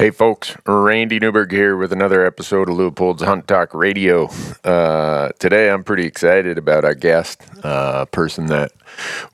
Hey folks, Randy Newberg here with another episode of Leupold's Hunt Talk Radio. Uh, today I'm pretty excited about our guest, a uh, person that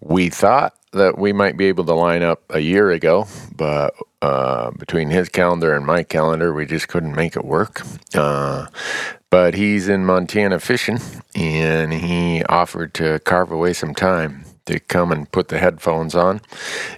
we thought that we might be able to line up a year ago, but uh, between his calendar and my calendar, we just couldn't make it work. Uh, but he's in Montana fishing, and he offered to carve away some time to come and put the headphones on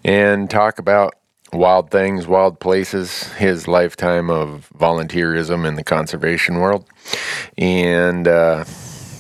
and talk about wild things, wild places, his lifetime of volunteerism in the conservation world. And uh,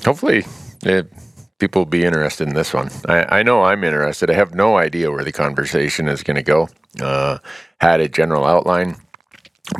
hopefully, it, people will be interested in this one. I, I, know I'm interested. I have no idea where the conversation is going to go. Uh, had a general outline.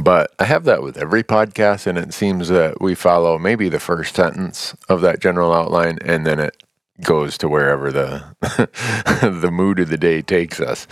But I have that with every podcast, and it seems that we follow maybe the first sentence of that general outline, and then it goes to wherever the the mood of the day takes us.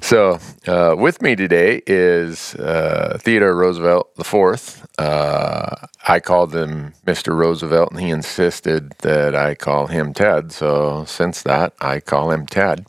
So, uh, with me today is uh, Theodore Roosevelt the Fourth. Uh, I called him Mr. Roosevelt, and he insisted that I call him Ted. So, since that, I call him Ted.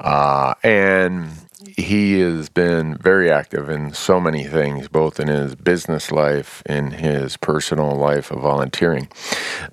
Uh, and he has been very active in so many things, both in his business life, in his personal life of volunteering,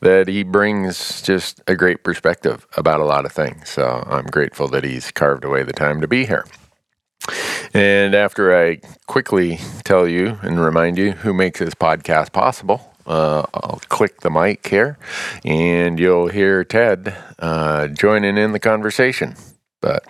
that he brings just a great perspective about a lot of things. So I'm grateful that he's carved away the time to be here. And after I quickly tell you and remind you who makes this podcast possible, uh, I'll click the mic here and you'll hear Ted uh, joining in the conversation. But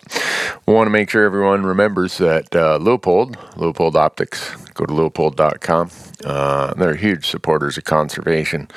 we want to make sure everyone remembers that uh, Leupold, Leupold Optics, go to leupold.com. Uh, they're huge supporters of conservation,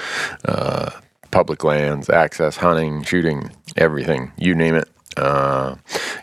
uh, public lands, access, hunting, shooting, everything, you name it. Uh,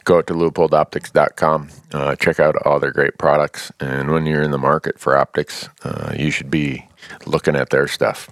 go to leupoldoptics.com. Uh, check out all their great products. And when you're in the market for optics, uh, you should be looking at their stuff.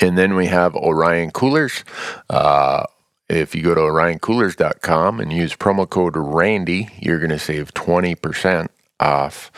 And then we have Orion Coolers. If you go to orioncoolers.com and use promo code RANDY, you're going to save 20% off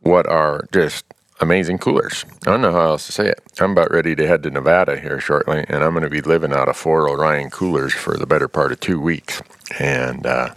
what are just amazing coolers. I don't know how else to say it. I'm about ready to head to Nevada here shortly, and I'm going to be living out of four Orion coolers for the better part of two weeks. And uh,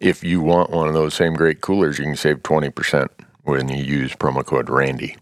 if you want one of those same great coolers, you can save 20% when you use promo code RANDY.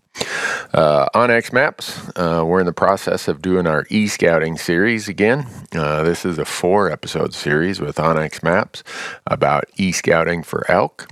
Uh, onX Maps, uh, we're in the process of doing our e scouting series again. Uh, this is a four episode series with onX Maps about e scouting for elk.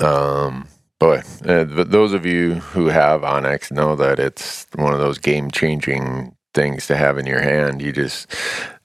Um, boy, uh, those of you who have onX know that it's one of those game changing things to have in your hand. You just,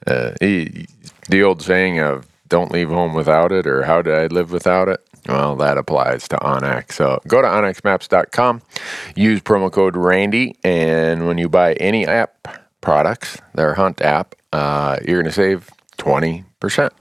uh, the old saying of don't leave home without it, or how did I live without it? Well, that applies to onX. So go to onxmaps.com, use promo code Randy, and when you buy any app products, their Hunt app, uh, you're going to save 20%.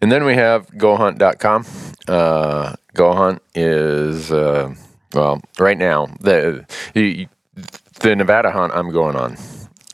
And then we have gohunt.com. Uh, GoHunt is, uh, well, right now, the, the Nevada hunt I'm going on,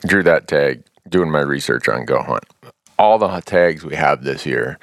drew that tag, doing my research on GoHunt. All the tags we have this year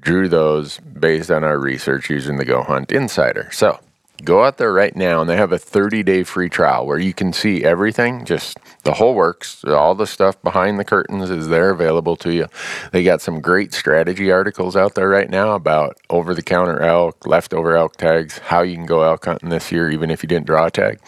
drew those based on our research using the Go Hunt Insider. So go out there right now and they have a 30 day free trial where you can see everything, just the whole works, all the stuff behind the curtains is there available to you. They got some great strategy articles out there right now about over the counter elk, leftover elk tags, how you can go elk hunting this year, even if you didn't draw a tag.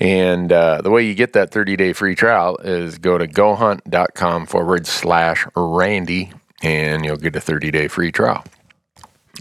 And uh, the way you get that 30 day free trial is go to gohunt.com forward slash Randy and you'll get a 30 day free trial.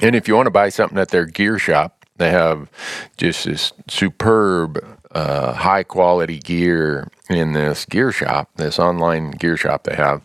And if you want to buy something at their gear shop, they have just this superb, uh, high quality gear in this gear shop, this online gear shop they have.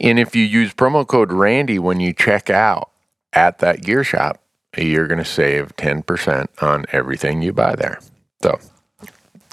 And if you use promo code Randy when you check out at that gear shop, you're going to save 10% on everything you buy there. So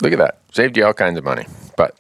look at that. Saved you all kinds of money. But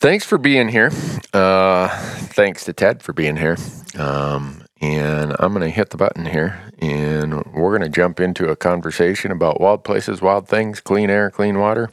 thanks for being here. Uh, thanks to Ted for being here. Um, and I'm going to hit the button here and we're going to jump into a conversation about wild places, wild things, clean air, clean water,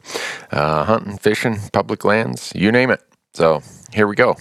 uh, hunting, fishing, public lands, you name it. So here we go.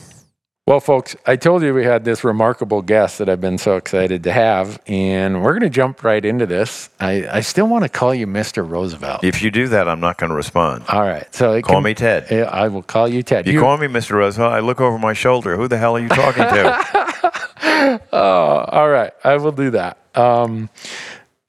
Well, folks, I told you we had this remarkable guest that I've been so excited to have, and we're going to jump right into this. I, I still want to call you Mr. Roosevelt. If you do that, I'm not going to respond. All right. So call can, me Ted. I will call you Ted. You, you call me Mr. Roosevelt. I look over my shoulder. Who the hell are you talking to? oh, all right. I will do that. Um,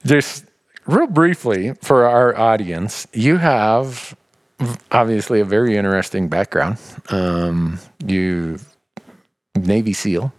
just real briefly for our audience, you have obviously a very interesting background. Um, you Navy SEAL,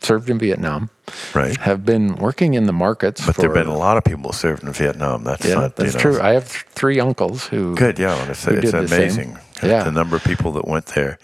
served in Vietnam, Right. have been working in the markets. But for, there have been a lot of people served in Vietnam. That's yeah, not, you that's know, true. I have th- three uncles who Good, yeah. It's, who it's did the amazing Yeah. the number of people that went there.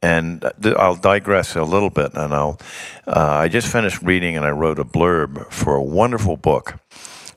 And uh, th- I'll digress a little bit, and I'll. Uh, I just finished reading, and I wrote a blurb for a wonderful book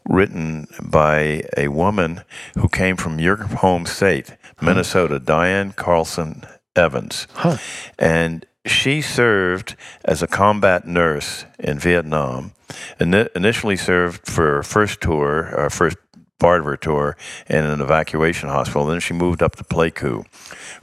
written by a woman who came from your home state, Minnesota, Diane Carlson Evans, Huh. and she served as a combat nurse in Vietnam. Ini initially served for her first tour, her first part of her tour, in an evacuation hospital. Then she moved up to Pleiku,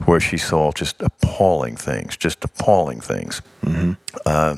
where she saw just appalling things, just appalling things. Uh,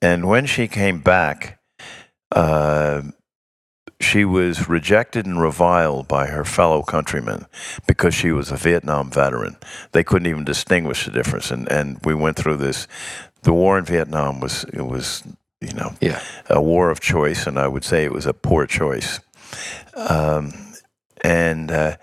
and when she came back, uh, she was rejected and reviled by her fellow countrymen because she was a Vietnam veteran. They couldn't even distinguish the difference, and, and we went through this. The war in Vietnam was it was you know Yeah. a war of choice, and I would say it was a poor choice. Um, and uh,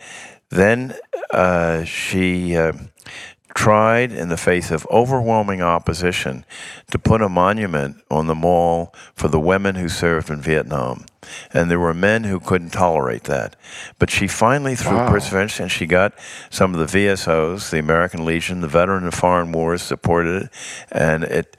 then uh, she uh, tried, in the face of overwhelming opposition, to put a monument on the mall for the women who served in Vietnam. And there were men who couldn't tolerate that. But she finally, through Wow. perseverance, and she got some of the VSOs, the American Legion, the Veteran of Foreign Wars supported it, and it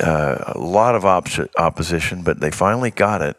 uh, a lot of op- opposition, but they finally got it.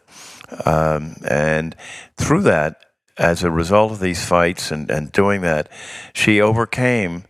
Um, and through that, as a result of these fights and, and doing that, she overcame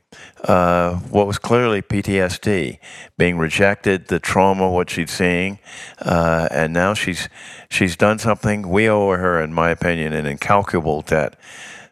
uh, what was clearly PTSD, being rejected, the trauma, what she'd seeing, uh, and now she's she's done something. We owe her, in my opinion, an incalculable debt.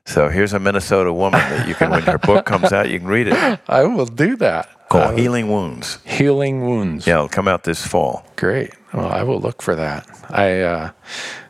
So here's a Minnesota woman that you can, when her book comes out, you can read it. I will do that. Called Uh, Healing Wounds. Healing Wounds. Yeah, it'll come out this fall. Great. Well, I will look for that. I, uh, I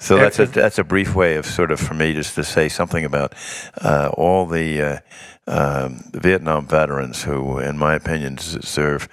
So that's a that's a brief way of sort of for me just to say something about uh, all the uh, um, Vietnam veterans who, in my opinion, deserve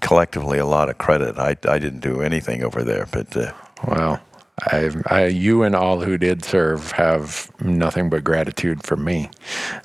collectively a lot of credit. I, I didn't do anything over there, but uh, Well, I, I, you and all who did serve have nothing but gratitude from me.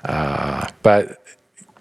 Uh, but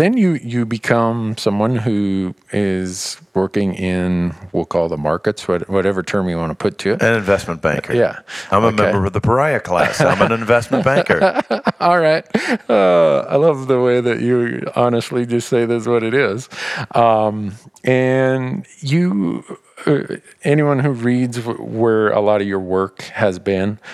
then you you become someone who is working in we'll call the markets, whatever term you want to put to it. an investment banker. Yeah. I'm a member of the pariah class. I'm an investment banker. All right. Uh, I love the way that you honestly just say this is what it is. Um, and you, uh, anyone who reads where a lot of your work has been,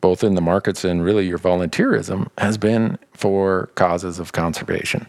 both in the markets and really your volunteerism, has been for causes of conservation.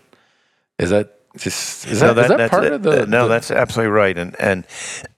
Is that just, is that, is that that's part it. of the. No, the- that's absolutely right. And and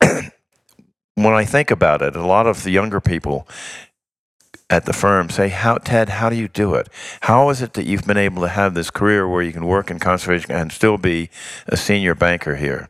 when I think about it, a lot of the younger people at the firm say, "How Ted? How do you do it? How is it that you've been able to have this career where you can work in conservation and still be a senior banker here?"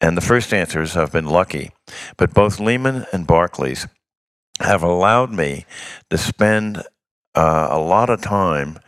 And the first answer is, "I've been lucky." But both Lehman and Barclays have allowed me to spend uh, a lot of time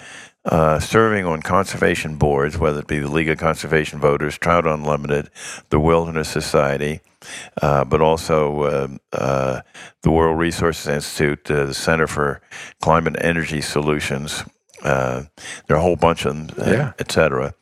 uh, serving on conservation boards, whether it be the League of Conservation Voters, Trout Unlimited, the Wilderness Society, uh, but also uh, uh, the World Resources Institute, uh, the Center for Climate and Energy Solutions. Uh, there are a whole bunch of them, Yeah. et cetera.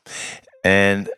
And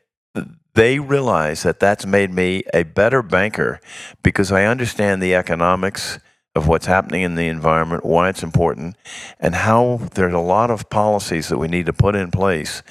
they realize that that's made me a better banker because I understand the economics of what's happening in the environment, why it's important, and how there's a lot of policies that we need to put in place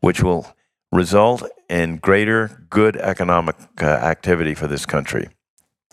which will result in greater good economic uh, activity for this country.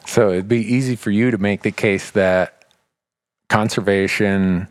So it'd be easy for you to make the case that conservation,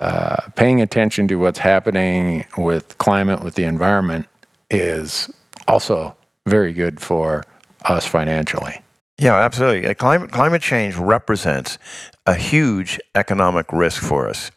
uh, paying attention to what's happening with climate, with the environment, is also very good for us financially. Yeah, absolutely. Climate, climate change represents a huge economic risk for us.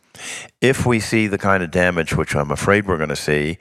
If we see the kind of damage, which I'm afraid we're going to see,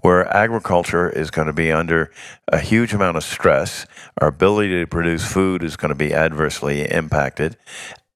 where agriculture is going to be under a huge amount of stress, our ability to produce food is going to be adversely impacted,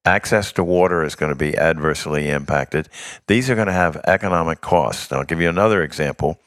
access to water is going to be adversely impacted. These are going to have economic costs. Now, I'll give you another example.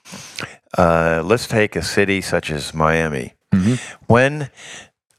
Uh, let's take a city such as Miami. When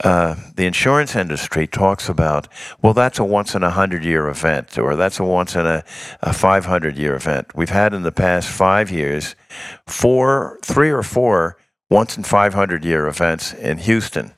uh, the insurance industry talks about, well, that's a once in a hundred year event, or that's a once in a, a 500 year event. We've had in the past five years four, three or four once in 500 year events in Houston.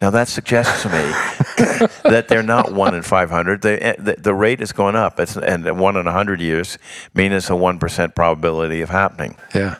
Now that suggests to me that they're not one in 500. They, eh, the, the rate is going up. It's, and one in 100 years means it's a 1% probability of happening. Yeah.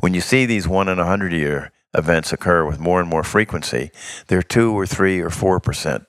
When you see these one in a 100 year events occur with more and more frequency, they're two or three or four percent.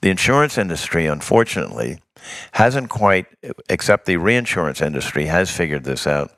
The insurance industry, unfortunately, hasn't quite, except the reinsurance industry has figured this out,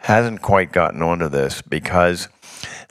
hasn't quite gotten onto this because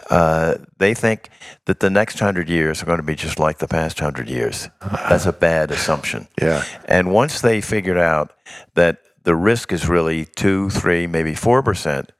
uh, they think that the next hundred years are going to be just like the past hundred years. That's a bad assumption. Yeah. And once they figured out that the risk is really two, three, maybe four percent,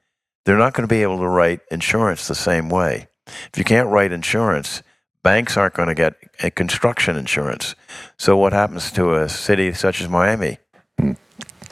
they're not going to be able to write insurance the same way. If you can't write insurance, banks aren't going to get a construction insurance. So what happens to a city such as Miami?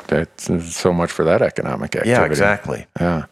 That's so much for that economic activity. Yeah, exactly. Yeah.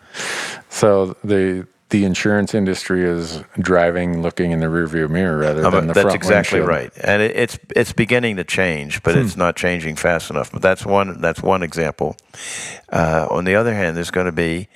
So the the insurance industry is driving, looking in the rearview mirror rather Um, than the that's front That's exactly windshield. right, and it, it's it's beginning to change, but it's not changing fast enough. But that's one that's one example. Uh, on the other hand, there's going to be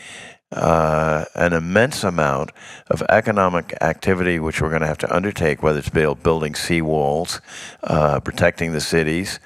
uh, an immense amount of economic activity which we're going to have to undertake, whether it's build, building seawalls, uh, protecting the cities.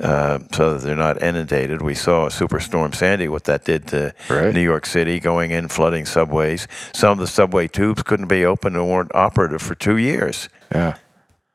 Uh, so that they're not inundated. We saw Superstorm Sandy, what that did to Right. New York City, going in, flooding subways. Some of the subway tubes couldn't be open and weren't operative for two years Yeah.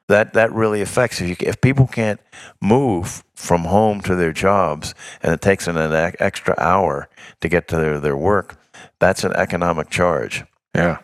that that really affects if you, if people can't move from home to their jobs and it takes an e- extra hour to get to their, their work that's an economic charge Yeah.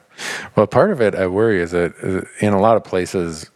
Well, part of it I worry is that uh, in a lot of places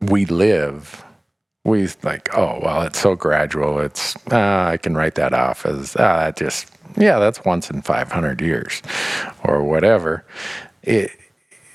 we live, we like, oh, well, it's so gradual. It's, ah, I can write that off as, that just, yeah, that's once in 500 years or whatever. It,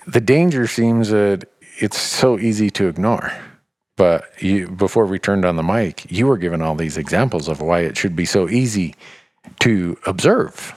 the danger seems that it's so easy to ignore. But you, before we turned on the mic, you were given all these examples of why it should be so easy to observe.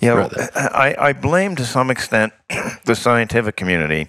Yeah well, I, I blame to some extent the scientific community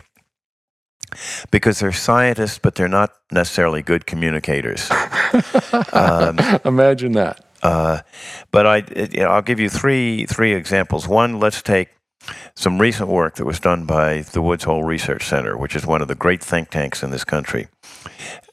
because they're scientists but they're not necessarily good communicators Imagine that. Uh, but I, it, you know, I'll give you three three examples. One, let's take some recent work that was done by the Woods Hole Research Center, which is one of the great think tanks in this country.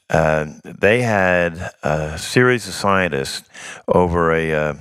Uh, they had a series of scientists over a uh,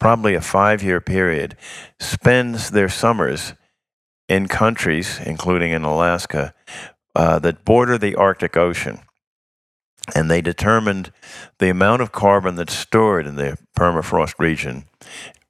probably a five year period spends their summers in countries, including in Alaska, uh, that border the Arctic Ocean. And they determined the amount of carbon that's stored in the permafrost region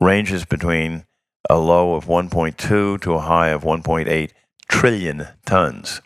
ranges between a low of 1.2 to a high of 1.8 trillion tons.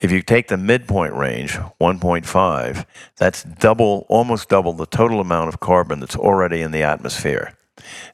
If you take the midpoint range, 1.5, that's double, almost double the total amount of carbon that's already in the atmosphere.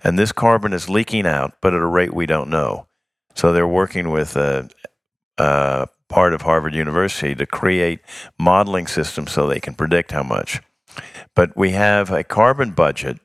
And this carbon is leaking out, but at a rate we don't know. So they're working with a, a part of Harvard University to create modeling systems so they can predict how much. But we have a carbon budget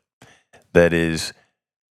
that is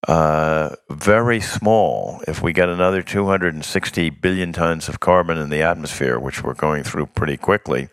uh, very small. If we get another 260 billion tons of carbon in the atmosphere, which we're going through pretty quickly,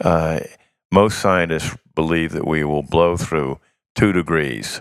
uh, most scientists believe that we will blow through two degrees.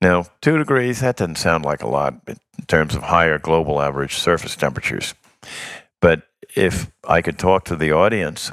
Now, two degrees, that doesn't sound like a lot in terms of higher global average surface temperatures. But if I could talk to the audience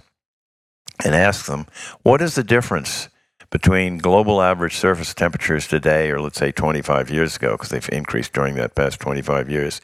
and ask them, what is the difference between global average surface temperatures today, or let's say 25 years ago, because they've increased during that past 25 years,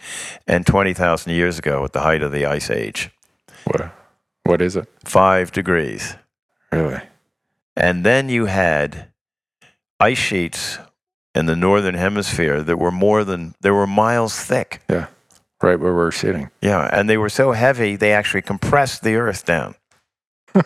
and 20,000 years ago at the height of the ice age? What, what is it? Five degrees. Really? And then you had ice sheets in the northern hemisphere that were more than, they were miles thick. Yeah. Right where we're sitting. Yeah, and they were so heavy, they actually compressed the earth down.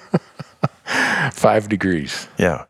Five degrees. Yeah.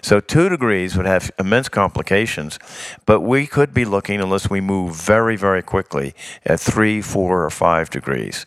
So two degrees would have immense complications, but we could be looking, unless we move very, very quickly, at three, four, or five degrees,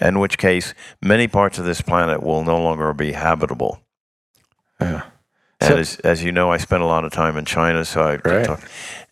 in which case many parts of this planet will no longer be habitable. Yeah. And So- as, as you know, I spent a lot of time in China, so I Right. talk,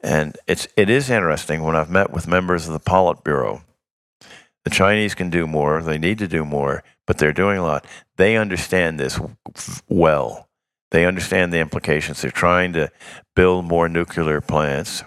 and it's it is interesting when I've met with members of the Politburo The Chinese can do more. They need to do more, but they're doing a lot. They understand this well. They understand the implications. They're trying to build more nuclear plants.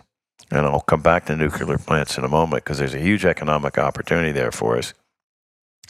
And I'll come back to nuclear plants in a moment because there's a huge economic opportunity there for us.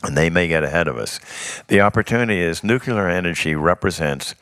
And they may get ahead of us. The opportunity is nuclear energy represents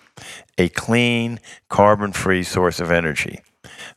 a clean, carbon free source of energy.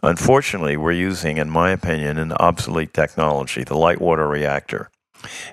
Unfortunately, we're using, in my opinion, an obsolete technology, the light water reactor.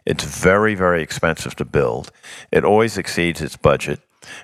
It's very, very expensive to build. It always exceeds its budget.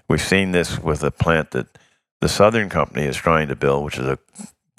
We've seen this with a plant that the Southern Company is trying to build, which is a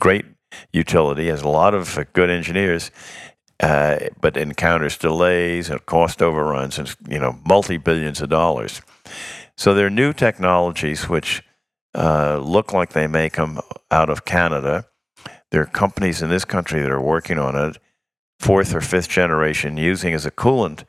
great utility, has a lot of good engineers, uh, but encounters delays and cost overruns and you know multi billions of dollars. So there are new technologies which uh, look like they may come out of Canada. There are companies in this country that are working on it, fourth or fifth generation, using as a coolant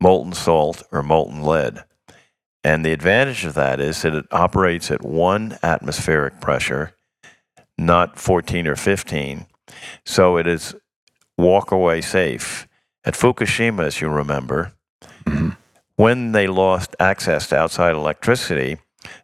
molten salt or molten lead. And the advantage of that is that it operates at one atmospheric pressure, not 14 or 15. So it is walk away safe. At Fukushima, as you remember, mm-hmm. when they lost access to outside electricity,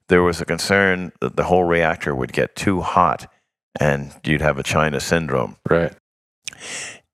there was a concern that the whole reactor would get too hot and you'd have a China syndrome. Right.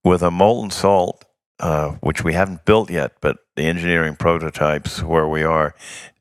With a molten salt, uh, which we haven't built yet, but the engineering prototypes where we are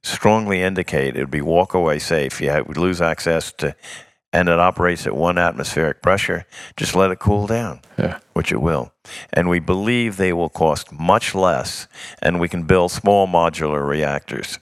strongly indicate it would be walk away safe. You would lose access to, and it operates at one atmospheric pressure. Just let it cool down, yeah. which it will. And we believe they will cost much less, and we can build small modular reactors.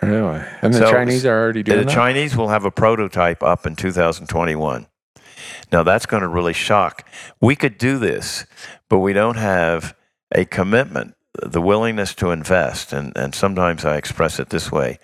Really? And the so Chinese are already doing the that? The Chinese will have a prototype up in 2021. Now that's going to really shock. We could do this, but we don't have a commitment, the willingness to invest. And, and sometimes I express it this way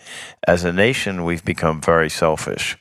as a nation, we've become very selfish.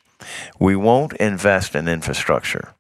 We won't invest in infrastructure,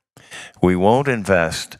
we won't invest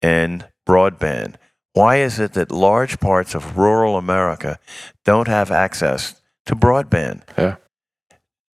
in broadband. Why is it that large parts of rural America don't have access to broadband. Yeah.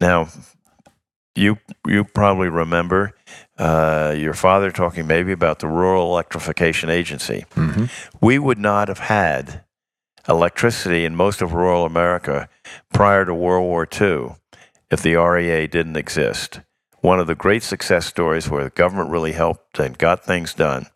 Now, you you probably remember uh, your father talking maybe about the Rural Electrification Agency. Mm-hmm. We would not have had electricity in most of rural America prior to World War II if the REA didn't exist. One of the great success stories where the government really helped and got things done.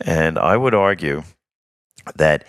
And I would argue that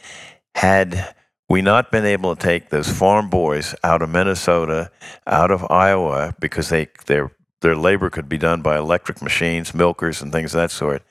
had we not been able to take those farm boys out of Minnesota, out of Iowa, because they their their labor could be done by electric machines, milkers, and things of that sort,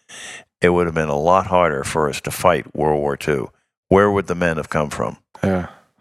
it would have been a lot harder for us to fight World War II. Where would the men have come from? Yeah.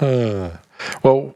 uh, well,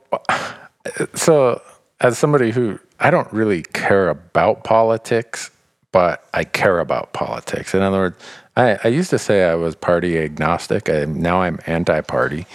so as somebody who I don't really care about politics, but I care about politics. In other words, I, I used to say I was party agnostic. I, now I'm anti party.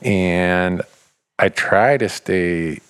And I try to stay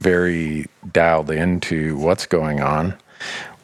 very dialed into what's going on.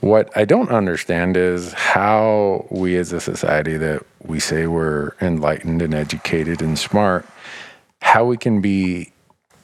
What I don't understand is how we as a society that we say we're enlightened and educated and smart, how we can be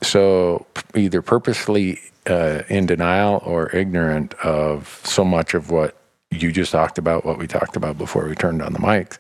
so either purposely uh, in denial or ignorant of so much of what you just talked about what we talked about before we turned on the mics.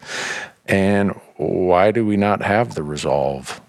And why do we not have the resolve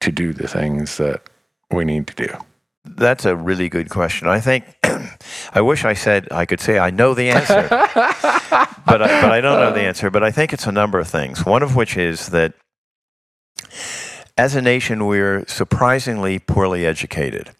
to do the things that we need to do? That's a really good question. I think I wish I said I could say I know the answer, but I, but I don't know the answer. But I think it's a number of things. One of which is that as a nation, we're surprisingly poorly educated.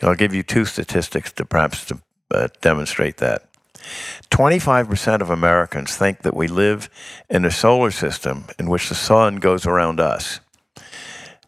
I'll give you two statistics to perhaps to uh, demonstrate that. 25% of Americans think that we live in a solar system in which the sun goes around us.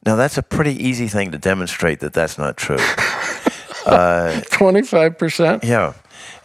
Now, that's a pretty easy thing to demonstrate that that's not true. Uh, 25%? Yeah.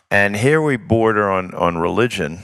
And here we border on, on religion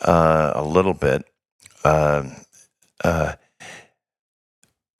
uh, a little bit. Uh, uh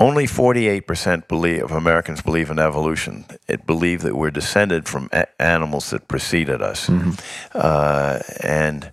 only 48% believe, of Americans believe in evolution. It believe that we're descended from a- animals that preceded us. Mm-hmm. Uh, and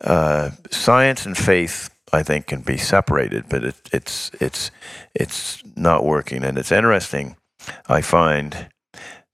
uh, science and faith, I think, can be separated, but it, it's, it's, it's not working. And it's interesting, I find,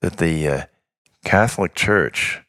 that the uh, Catholic Church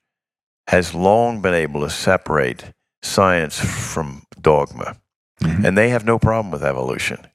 has long been able to separate science from dogma. Mhm. and they have no problem with evolution.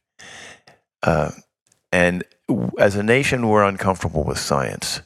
Uh, and as a nation, we're uncomfortable with science.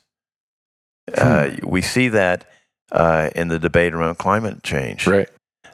Uh, we see that uh, in the debate around climate change. Right.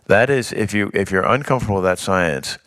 That is, if you if you're uncomfortable with that science,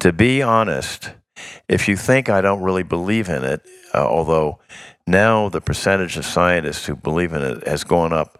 to be honest, if you think I don't really believe in it, uh, although now the percentage of scientists who believe in it has gone up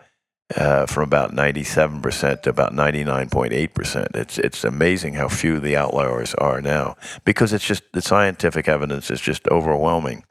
uh, from about 97% to about 99.8%. It's it's amazing how few the outliers are now because it's just the scientific evidence is just overwhelming.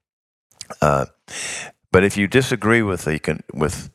Uh, but if you disagree with the with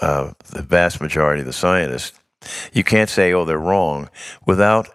uh, the vast majority of the scientists, you can't say, "Oh, they're wrong," without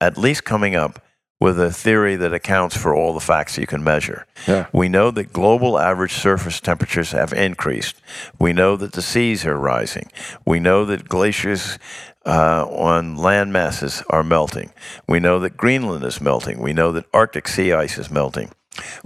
at least coming up with a theory that accounts for all the facts you can measure. Yeah. We know that global average surface temperatures have increased. We know that the seas are rising. We know that glaciers uh, on land masses are melting. We know that Greenland is melting. We know that Arctic sea ice is melting.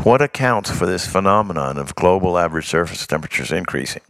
What accounts for this phenomenon of global average surface temperatures increasing?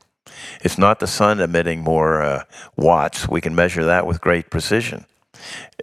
It's not the sun emitting more uh, watts. We can measure that with great precision.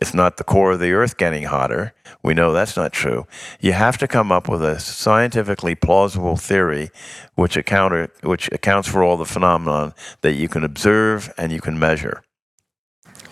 It's not the core of the Earth getting hotter. We know that's not true. You have to come up with a scientifically plausible theory which, account, which accounts for all the phenomenon that you can observe and you can measure.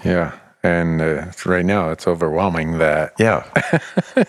Yeah. And uh, right now, it's overwhelming that, Yeah.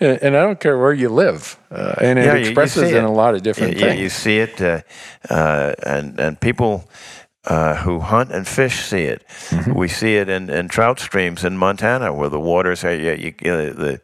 and I don't care where you live, uh, and it Yeah, expresses in it. a lot of different yeah, things. you see it, uh, uh, and and people uh, who hunt and fish see it. Mm-hmm. We see it in, in trout streams in Montana, where the waters are. You, you, the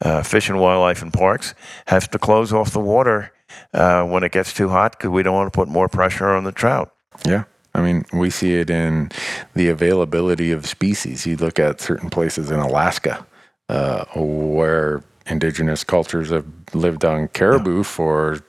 uh, Fish and Wildlife and Parks have to close off the water uh, when it gets too hot because we don't want to put more pressure on the trout. Yeah. I mean, we see it in the availability of species. You look at certain places in Alaska uh, where indigenous cultures have lived on caribou for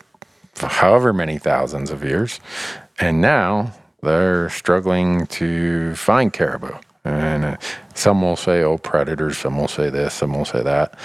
however many thousands of years. And now they're struggling to find caribou. And uh, some will say, oh, predators. Some will say this. Some will say that.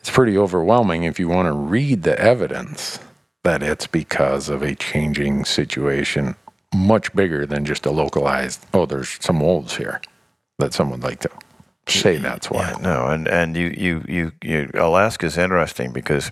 It's pretty overwhelming if you want to read the evidence that it's because of a changing situation much bigger than just a localized, oh, there's some wolves here that someone would like to say that's why. Yeah, no, and and you you you, you Alaska is interesting because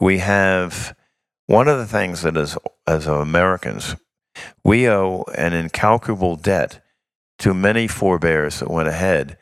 we have one of the things that is as Americans we owe an incalculable debt to many forebears that went ahead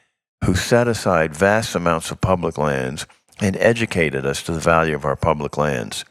who set aside vast amounts of public lands and educated us to the value of our public lands.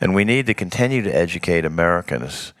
And we need to continue to educate Americans,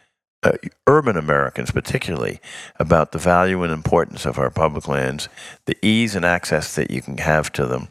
uh, urban Americans particularly, about the value and importance of our public lands, the ease and access that you can have to them.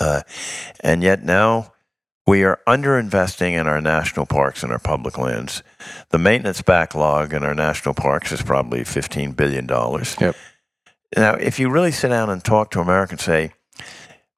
Uh, and yet now we are underinvesting in our national parks and our public lands. The maintenance backlog in our national parks is probably $15 billion. Yep. Now, if you really sit down and talk to Americans, say,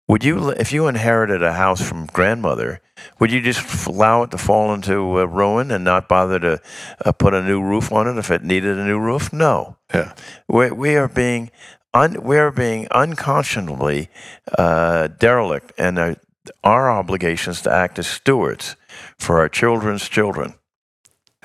would you, if you inherited a house from grandmother, would you just allow it to fall into uh, ruin and not bother to uh, put a new roof on it if it needed a new roof? No. Yeah. We, we are being un, we are being unconscionably uh, derelict in our, obligations to act as stewards for our children's children.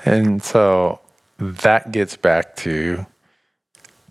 And so that gets back to,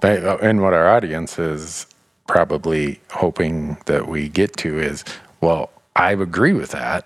and what our audience is probably hoping that we get to is, well, I agree with that.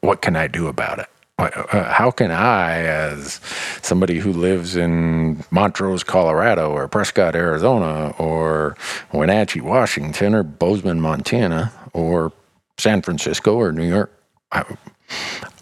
What can I do about it? Uh, How can I, as somebody who lives in Montrose, Colorado, or Prescott, Arizona, or Wenatchee, Washington, or Bozeman, Montana, or San Francisco, or New York, I,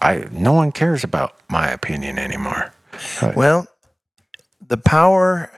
I no one cares about my opinion anymore. Well, the power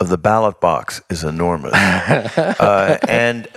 of the ballot box is enormous. uh, and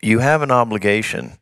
you have an obligation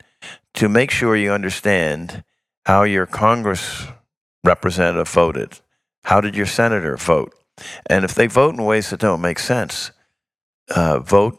to make sure you understand how your Congress representative voted. How did your senator vote? And if they vote in ways that don't make sense, uh, vote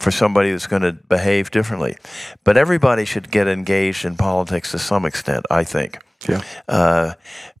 for somebody that's going to behave differently. But everybody should get engaged in politics to some extent, I think. Yeah. Uh,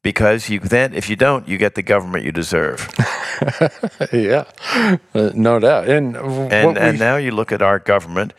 because you then, if you don't, you get the government you deserve. yeah, uh, no doubt. And And, we- now you look at our government,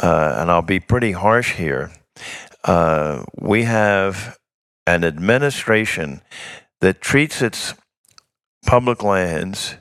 uh, and I'll be pretty harsh here. Uh, we have an administration that treats its public lands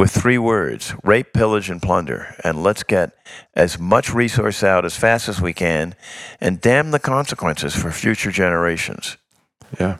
with three words rape, pillage, and plunder. And let's get as much resource out as fast as we can and damn the consequences for future generations. Yeah.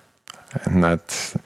And that's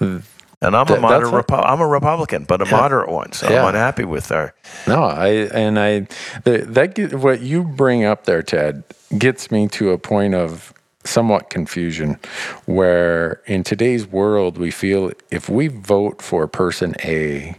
and I'm Th- a moderate Repu- I'm a Republican, but a moderate one. So Yeah. I'm unhappy with our No, I and I the, that get, what you bring up there, Ted, gets me to a point of somewhat confusion, where in today's world we feel if we vote for person A,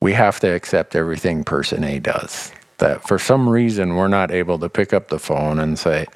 we have to accept everything person A does. That for some reason we're not able to pick up the phone and say,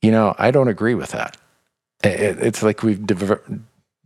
you know, I don't agree with that. It's like we've diver-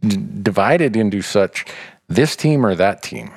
d- divided into such this team or that team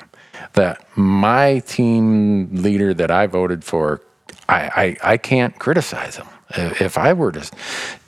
that my team leader that I voted for, I, I, I can't criticize him. If I were to,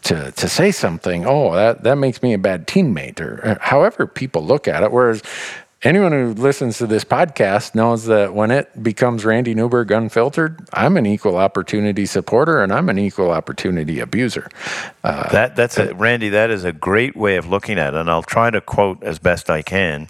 to to say something, oh, that, that makes me a bad teammate, or or however people look at it. Whereas anyone who listens to this podcast knows that when it becomes Randy Newberg unfiltered, I'm an equal opportunity supporter and I'm an equal opportunity abuser. Uh, That that's a, Randy. That is a great way of looking at it, and I'll try to quote as best I can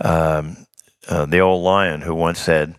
um, uh, the old lion who once said,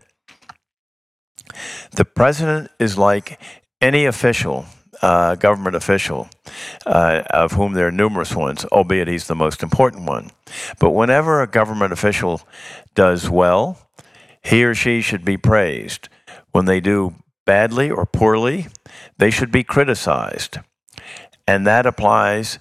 "The president is like any official." Uh, government official, uh, of whom there are numerous ones, albeit he's the most important one. But whenever a government official does well, he or she should be praised. When they do badly or poorly, they should be criticized. And that applies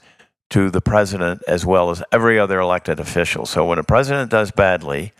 to the president as well as every other elected official. So when a president does badly,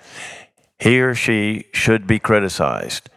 he or she should be criticized.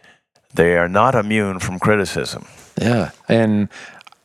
They are not immune from criticism. Yeah. And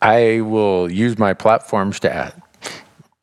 I will use my platforms to add,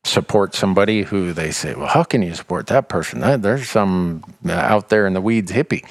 support somebody who they say, well, how can you support that person? There's some uh, out there in the weeds hippie.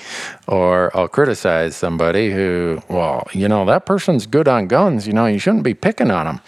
Or I'll criticize somebody who, well, you know, that person's good on guns. You know, you shouldn't be picking on them.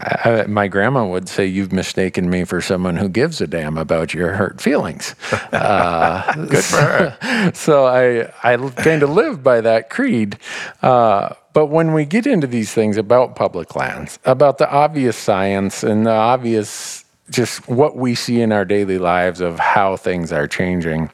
I, my grandma would say, You've mistaken me for someone who gives a damn about your hurt feelings. Uh, Good for her. So I, I kind of live by that creed. Uh, but when we get into these things about public lands, about the obvious science and the obvious just what we see in our daily lives of how things are changing,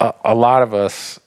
a, a lot of us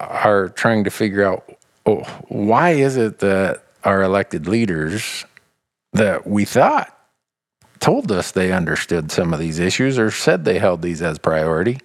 are trying to figure out oh, why is it that our elected leaders that we thought told us they understood some of these issues or said they held these as priority.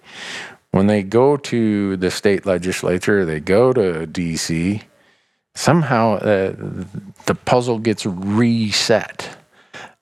When they go to the state legislature, they go to DC, somehow uh, the puzzle gets reset.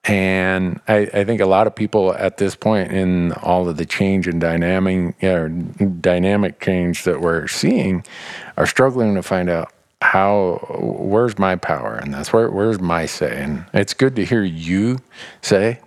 And I, I think a lot of people at this point in all of the change and dynamic, or dynamic change that we're seeing are struggling to find out how where's my power and that's where where's my say and it's good to hear you say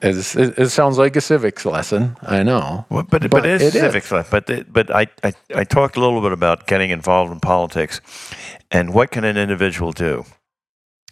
it's, it, it sounds like a civics lesson i know Well, but, but, it is civics life. But the, but I, I I talked a little bit about getting involved in politics, and what can an individual do?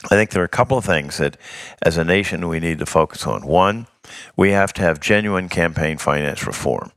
I think there are a couple of things that, as a nation, we need to focus on. One, we have to have genuine campaign finance reform,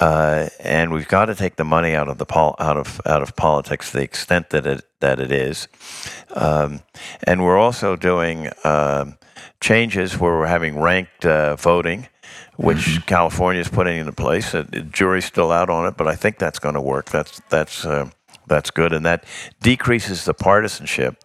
uh, and we've got to take the money out of the pol- out of out of politics to the extent that it that it is, um, and we're also doing. um changes where we're having ranked uh, voting, which California is putting into place. Uh, The jury's still out on it, but I think that's going to work. That's that's uh, that's good, and that decreases the partisanship.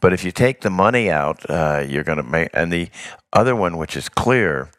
But if you take the money out, uh, you're going to make. And the other one, which is clear,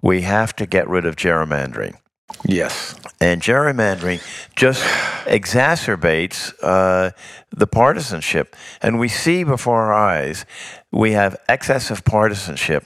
we have to get rid of gerrymandering. Yes And gerrymandering just exacerbates uh, the partisanship. And we see before our eyes, we have excessive partisanship,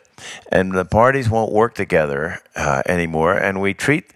and the parties won't work together uh, anymore. And we treat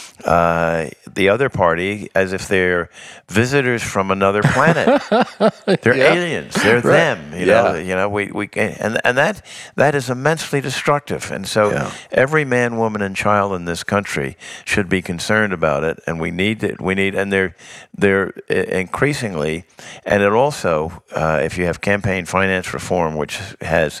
uh, the other party as if they're visitors from another planet. they're Yeah. aliens. They're them. You know. You know. We, we and and that that is immensely destructive. And so Yeah. every man, woman, and child in this country should be concerned about it. And we need it. We need. And they're they're uh, increasingly. And it also, uh, if you have campaign finance reform, which has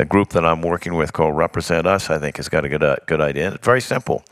a group that I'm working with called Represent Us, I think has got a good uh, good idea. It's very simple.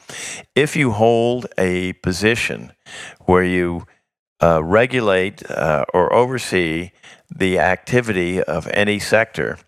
If you hold a position where you uh, regulate uh, or oversee the activity of any sector,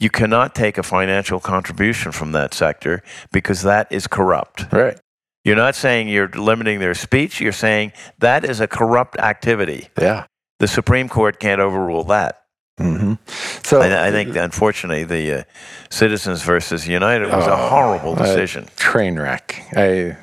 you cannot take a financial contribution from that sector because that is corrupt. right You're not saying you're limiting their speech. You're saying that is a corrupt activity. Yeah. The Supreme Court can't overrule that. Hmm So I, I think, unfortunately, the uh, Citizens versus United was a Oh, horrible uh, decision. train wreck. I,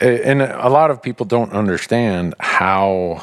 and a lot of people don't understand how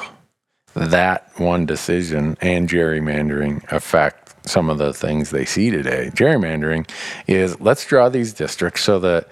that one decision and gerrymandering affect some of the things they see today. Gerrymandering is let's draw these districts so that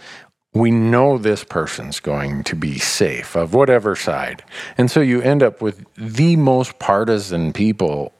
we know this person's going to be safe of whatever side. And so you end up with the most partisan people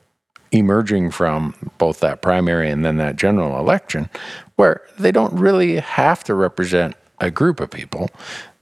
emerging from both that primary and then that general election, where they don't really have to represent a group of people.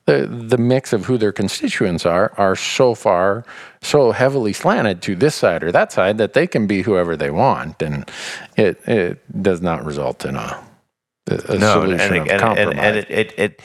The, the mix of who their constituents are are so far, so heavily slanted to this side or that side that they can be whoever they want, and it it does not result in a, a No, solution and, of and, compromise. and, and it, it, it,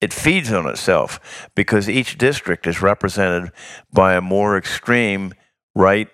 it feeds on itself because each district is represented by a more extreme right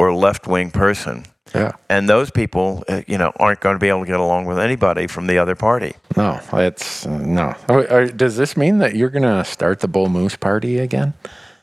or left wing person. yeah, And those people, uh, you know, aren't going to be able to get along with anybody from the other party. no, it's no. Does this mean that you're going to start the Bull Moose Party again?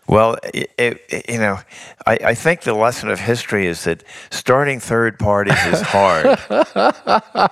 Well, it, it, you know, I, I think the lesson of history is that starting third parties is hard.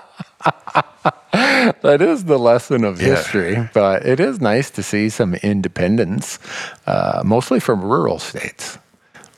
That is the lesson of Yeah. history, but it is nice to see some independence, uh, mostly from rural states.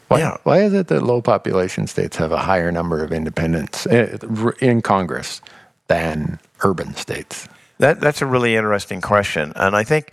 Why, Yeah. why is it that low population states have a higher number of independents uh, in Congress than urban states? That that's a really interesting question, and I think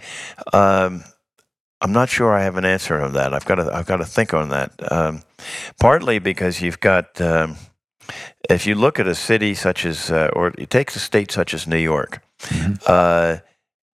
um, I'm not sure I have an answer on that. I've got to I've got to think on that. Um, partly because you've got um, if you look at a city such as uh, or it takes a state such as New York, uh,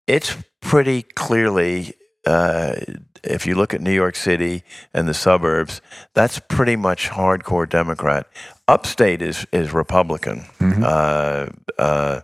it's pretty clearly. Uh, if you look at New York City and the suburbs, that's pretty much hardcore Democrat. Upstate is is Republican. Uh, uh,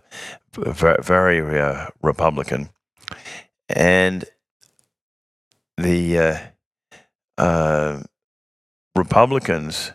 ve- very uh, Republican, and the uh, uh, Republicans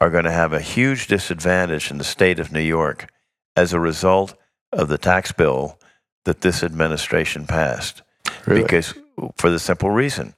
are going to have a huge disadvantage in the state of New York as a result of the tax bill that this administration passed. Really? Because, for the simple reason,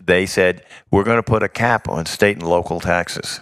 they said we're going to put a cap on state and local taxes,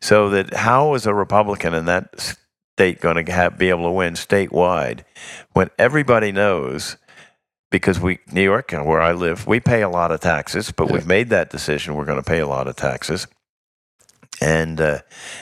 so that how is a Republican in that state going to have, be able to win statewide when everybody knows? Because we, New York, and where I live, we pay a lot of taxes, but we've made that decision. We're going to pay a lot of taxes. And uh,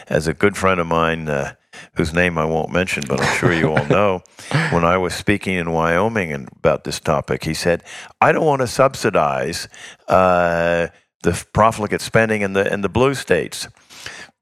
as a good friend of mine, uh, whose name I won't mention, but I'm sure you all know, when I was speaking in Wyoming and about this topic, he said, "I don't want to subsidize uh, the profligate spending in the in the blue states,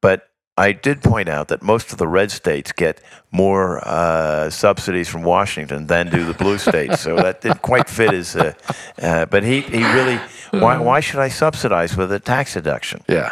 but." I did point out that most of the red states get more uh, subsidies from Washington than do the blue states, so that didn't quite fit his. Uh, uh, but he, he really, why, why should I subsidize with a tax deduction? Yeah.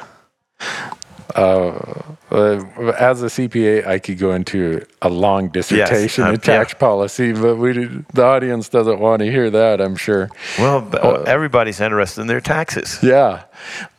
Uh, uh, as a CPA, I could go into a long dissertation um, of tax policy, but we did, the audience doesn't want to hear that. I'm sure. Well, b- everybody's interested in their taxes. Yeah.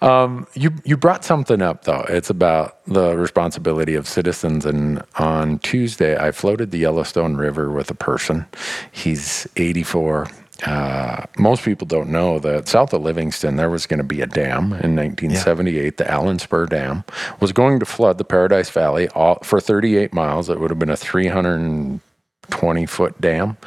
Um, you you brought something up though. It's about the responsibility of citizens. And on Tuesday, I floated the Yellowstone River with a person. He's 84. Uh, most people don't know that south of Livingston there was going to be a dam in 1978. The Allenspur Dam was going to flood the Paradise Valley all, for 38 miles. It would have been a 320 foot dam.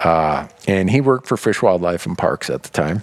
Uh, and he worked for Fish, Wildlife, and Parks at the time.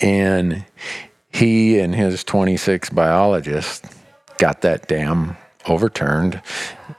And he and his 26 biologists got that dam overturned,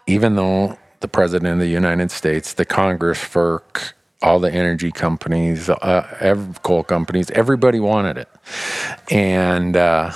even though the President of the United States, the Congress, FERC, all the energy companies, uh, ev- coal companies, everybody wanted it. And uh,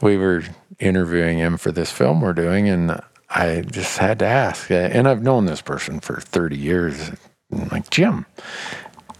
we were interviewing him for this film we're doing, and I just had to ask. uh, And I've known this person for 30 years. I'm like, Jim,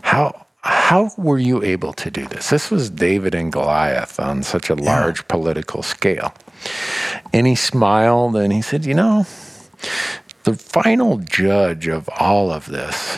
how how were you able to do this? This was David and Goliath on such a large political scale. And he smiled and he said, You know, the final judge of all of this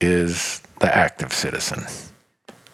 is the active citizen.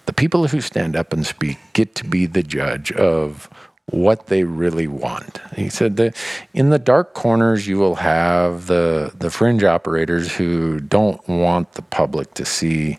The people who stand up and speak get to be the judge of what they really want. He said that in the dark corners you will have the the fringe operators who don't want the public to see.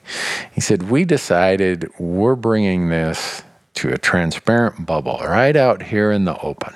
He said we decided we're bringing this to a transparent bubble right out here in the open.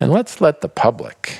And let's let the public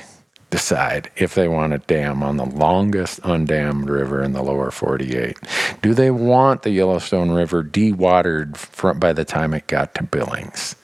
decide if they want a dam on the longest undammed river in the lower 48. Do they want the Yellowstone River dewatered from, by the time it got to Billings?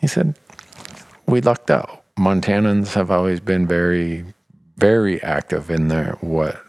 He said, We lucked out. Montanans have always been very, very active in their what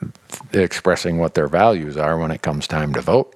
expressing what their values are when it comes time to vote.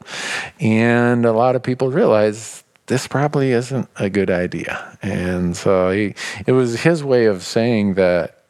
And a lot of people realize this probably isn't a good idea. And so he, it was his way of saying that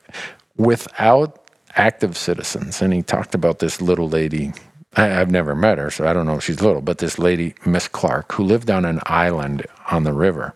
without active citizens, and he talked about this little lady. I, have never met her, so I don't know if she's little, but this lady, Miss Clark, who lived on an island on the river.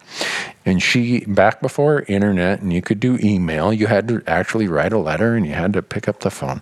And she, back before internet and you could do email, you had to actually write a letter and you had to pick up the phone.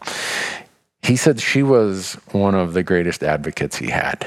He said she was one of the greatest advocates he had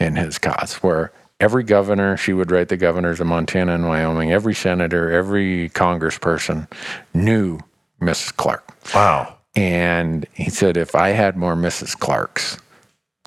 in his cause, where every governor, she would write the governors of Montana and Wyoming, every senator, every congressperson knew Mrs. Clark. Wow. And he said, if I had more Mrs. Clarks,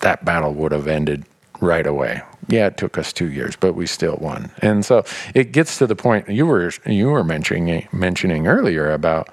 that battle would have ended right away. Yeah, it took us two years, but we still won. And so it gets to the point you were you were mentioning mentioning earlier about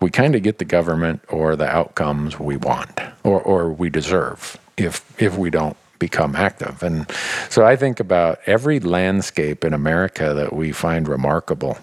we kind of get the government or the outcomes we want or, or we deserve if if we don't become active. And so I think about every landscape in America that we find remarkable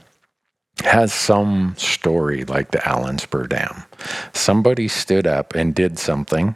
has some story like the Allenspur Dam. Somebody stood up and did something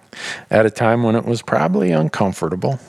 at a time when it was probably uncomfortable.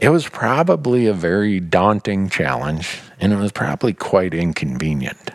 It was probably a very daunting challenge, and it was probably quite inconvenient.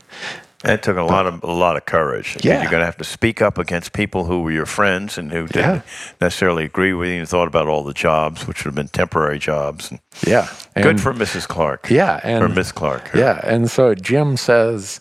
It took a lot of a lot of courage. Yeah. You're going to have to speak up against people who were your friends and who didn't Yeah. necessarily agree with you and thought about all the jobs, which would have been temporary jobs. And Yeah. good for Mrs. Clark. Yeah, and or Miss Clark. Yeah, and so Jim says,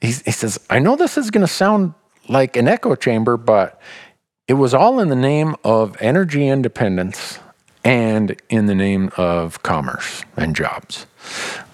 he, he says, I know this is going to sound like an echo chamber, but it was all in the name of energy independence and in the name of commerce and jobs.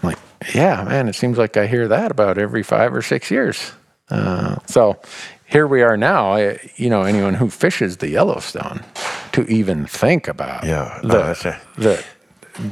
I'm like, yeah, man, it seems like I hear that about every five or six years. Uh, so here we are now. I, you know, anyone who fishes the Yellowstone to even think about Yeah, the, that's a- the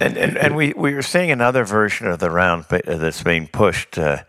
And, and, and we, we are seeing another version of the round that's being pushed uh,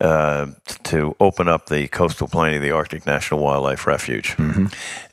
uh, to open up the coastal plain of the Arctic National Wildlife Refuge.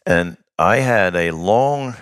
And I had a long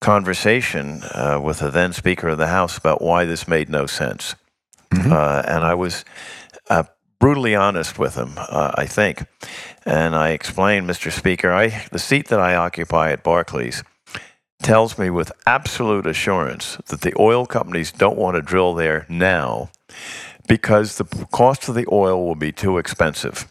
conversation uh, with the then Speaker of the House about why this made no sense. Uh, and I was uh, brutally honest with him, uh, I think. And I explained, Mr. Speaker, I, the seat that I occupy at Barclays tells me with absolute assurance that the oil companies don't want to drill there now because the cost of the oil will be too expensive.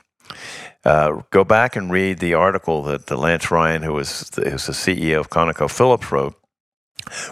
Uh, go back and read the article that the Lance Ryan, who was the, who's the CEO of ConocoPhillips, wrote.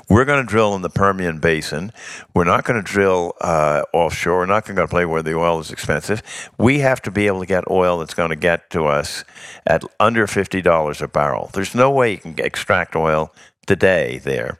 We're going to drill in the Permian Basin. We're not going to drill uh, offshore. We're not going to play where the oil is expensive. We have to be able to get oil that's going to get to us at under $50 a barrel. There's no way you can extract oil today there.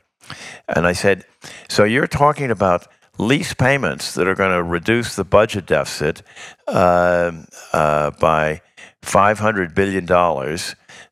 And I said, So you're talking about lease payments that are going to reduce the budget deficit uh, uh, by $500 billion.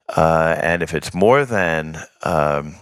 Uh, and if it's more than, um,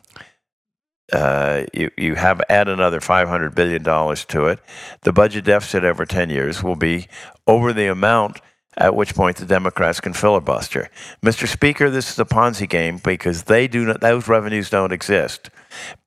uh, you, you have add another $500 billion to it, the budget deficit over 10 years will be over the amount at which point the Democrats can filibuster. Mr. Speaker, this is a Ponzi game because they do not, those revenues don't exist.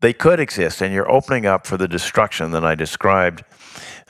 They could exist, and you're opening up for the destruction that I described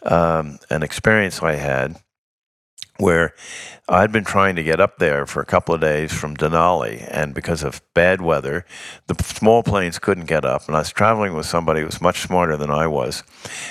um, an experience I had where I'd been trying to get up there for a couple of days from Denali, and because of bad weather, the small planes couldn't get up. And I was traveling with somebody who was much smarter than I was.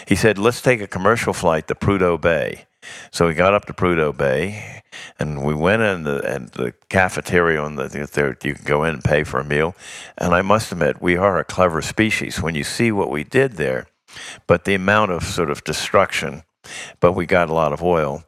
He said, Let's take a commercial flight to Prudhoe Bay. So we got up to Prudhoe Bay, and we went in the, and the cafeteria on the there. You can go in and pay for a meal. And I must admit, we are a clever species when you see what we did there. But the amount of sort of destruction, but we got a lot of oil.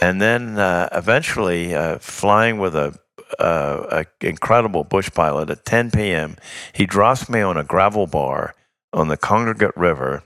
And then uh, eventually, uh, flying with a, uh, a incredible bush pilot at 10 p.m., he drops me on a gravel bar on the Kongakut River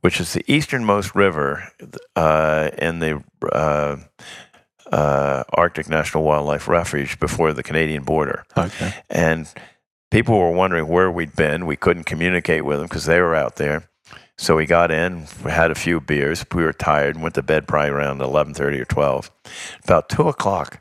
which is the easternmost river uh, in the uh, uh, Arctic National Wildlife Refuge before the Canadian border. Okay. And people were wondering where we'd been. We couldn't communicate with them because they were out there. So we got in, we had a few beers. We were tired and went to bed probably around 11.30 or 12. About 2 o'clock,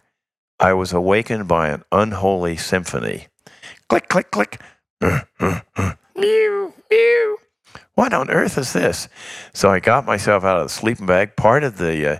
I was awakened by an unholy symphony. Click, click, click. mew, mew. What on earth is this? So I got myself out of the sleeping bag, parted the, uh,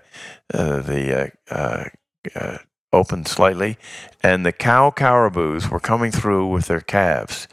uh, the uh, opened slightly, and the cow caribous were coming through with their calves.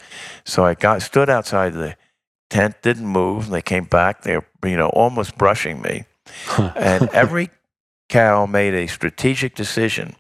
So I got stood outside the tent, didn't move. And they came back. They were, you know, almost brushing me. and every cow made a strategic decision.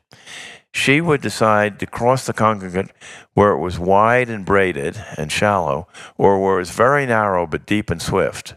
She would decide to cross the Kongakut where it was wide and braided and shallow, or where it was very narrow but deep and swift.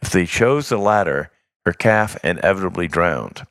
If they chose the latter, her calf inevitably drowned.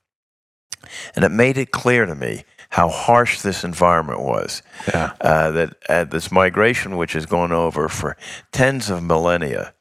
And it made it clear to me how harsh this environment was. Yeah. Uh, that uh, this migration, which has gone over for tens of millennia,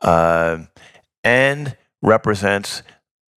uh, and represents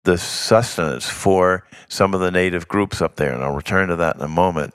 the sustenance for some of the native groups up there. And I'll return to that in a moment.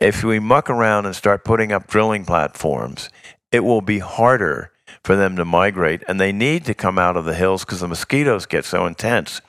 If we muck around and start putting up drilling platforms, it will be harder for them to migrate, and they need to come out of the hills because the mosquitoes get so intense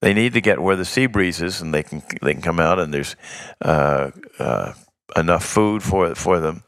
they need to get where the sea breeze is, and they can they can come out, and there's uh, uh, enough food for for them.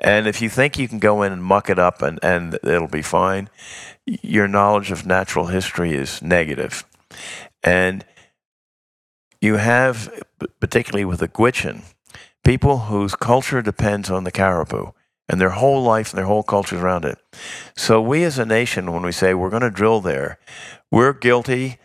And if you think you can go in and muck it up and, and it'll be fine, your knowledge of natural history is negative. And you have, particularly with the Gwich'in, people whose culture depends on the caribou and their whole life and their whole culture is around it. So we as a nation, when we say we're going to drill there, we're guilty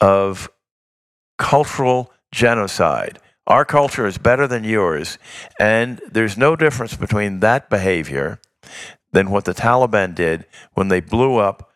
of cultural genocide. Our culture is better than yours, and there's no difference between that behavior than what the Taliban did when they blew up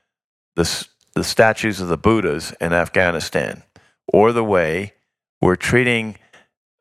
the, the statues of the Buddhas in Afghanistan, or the way we're treating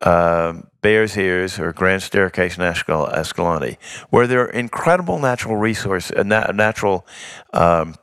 uh, Bears Ears or Grand Staircase National Escalante, where there are incredible natural resources, uh, natural um,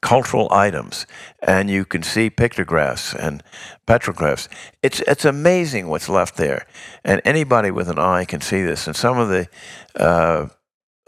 cultural items and you can see pictographs and petroglyphs it's it's amazing what's left there and anybody with an eye can see this and some of the uh,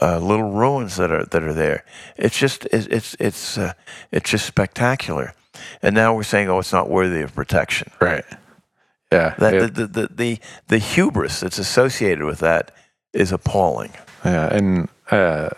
uh, little ruins that are that are there. It's just it's it's it's, uh, it's just spectacular. And now we're saying oh it's not worthy of protection. Right. Yeah. That it, the, the, the the hubris that's associated with that is appalling. Yeah and uh,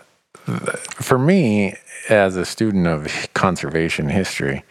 for me as a student of conservation history,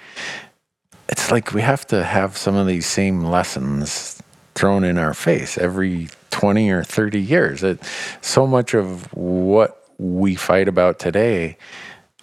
it's like we have to have some of these same lessons thrown in our face every 20 or 30 years. It, so much of what we fight about today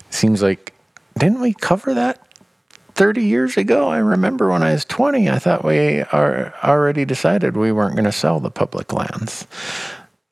seems like, didn't we cover that 30 years ago? I remember when I was 20, I thought we are already decided we weren't going to sell the public lands.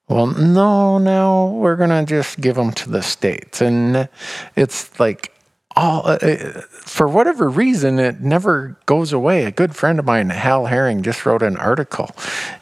Well, no, now we're going to just give them to the states. And it's like, all, uh, uh, for whatever reason, it never goes away. A good friend of mine, Hal Herring, just wrote an article,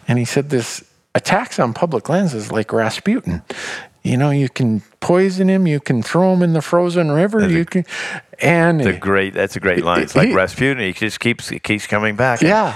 and he said this attacks on public lands is like Rasputin. You know, you can poison him, you can throw him in the frozen river, that's you a, can, and the great. That's a great line. It's like he, Rasputin. He just keeps he keeps coming back. Yeah.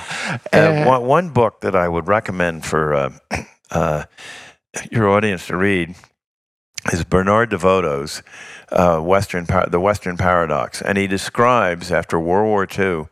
And, uh, one, one book that I would recommend for. Your audience to read is Bernard DeVoto's uh, Western the Western Paradox, and he describes after World War II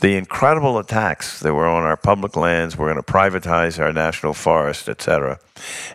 the incredible attacks that were on our public lands. We're going to privatize our national forest, etc.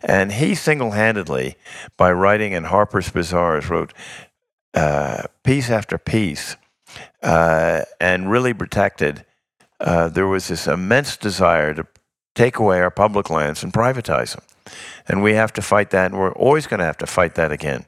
And he single-handedly, by writing in Harper's Bazaars, wrote uh, piece after piece, uh, and really protected. Uh, there was this immense desire to take away our public lands and privatize them. And we have to fight that, and we're always going to have to fight that again.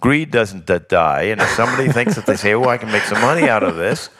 Greed doesn't die, and if somebody thinks that they say, "Oh, I can make some money out of this,"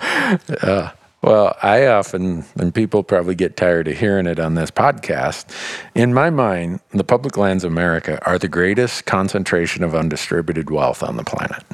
uh, well, I often, and people probably get tired of hearing it on this podcast. In my mind, the public lands of America are the greatest concentration of undistributed wealth on the planet.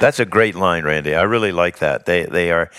That's a great line, Randy. I really like that. They they are,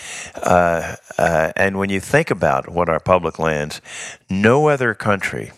uh, uh, and when you think about what our public lands, no other country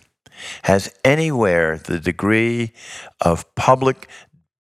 has anywhere the degree of public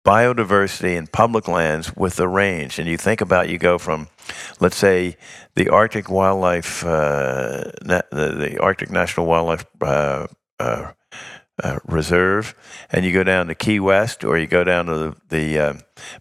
biodiversity in public lands with the range. And you think about you go from, let's say, the Arctic Wildlife, uh, the, the Arctic National Wildlife uh, uh, uh, Reserve, and you go down to Key West, or you go down to the, the uh,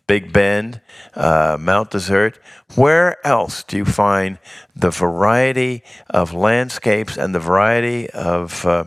Big Bend, uh, Mount Desert. Where else do you find the variety of landscapes and the variety of, uh,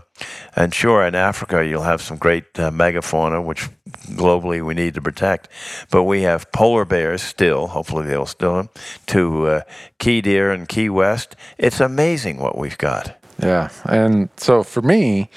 and sure, in Africa you'll have some great uh, megafauna, which globally we need to protect. But we have polar bears still, hopefully they'll still, to uh, Key Deer and Key West. It's amazing what we've got. Yeah. And so for me,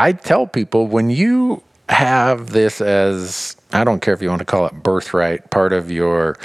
I tell people when you have this as I don't care if you want to call it birthright, part of your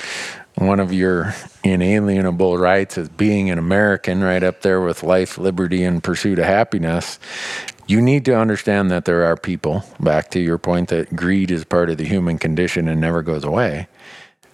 one of your inalienable rights as being an American, right up there with life, liberty, and pursuit of happiness. You need to understand that there are people, back to your point that greed is part of the human condition and never goes away.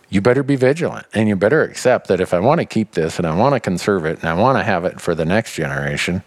You better be vigilant and you better accept that if I want to keep this and I want to conserve it and I want to have it for the next generation,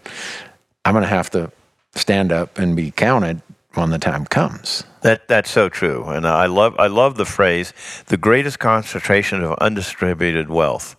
I'm going to have to stand up and be counted when the time comes. That that's so true, and I love I love the phrase "the greatest concentration of undistributed wealth."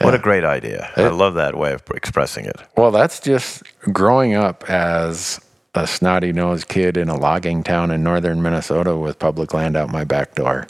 What a great idea! I love that way of expressing it. Well, that's just growing up as a snotty nosed kid in a logging town in northern Minnesota with public land out my back door.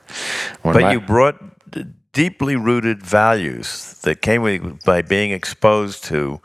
When But my- you brought d- deeply rooted values that came with, by being exposed to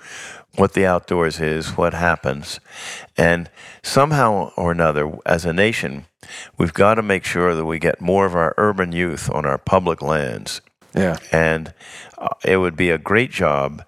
what the outdoors is, what happens, and somehow or another, as a nation, we've got to make sure that we get more of our urban youth on our public lands. yeah, and uh, it would be a great job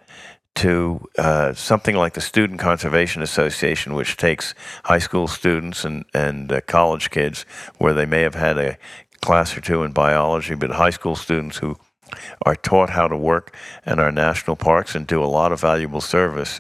to uh, something like the Student Conservation Association, which takes high school students and and uh, college kids, where they may have had a class or two in biology, but high school students who are taught how to work in our national parks and do a lot of valuable service.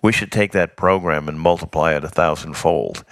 We should take that program and multiply it a thousandfold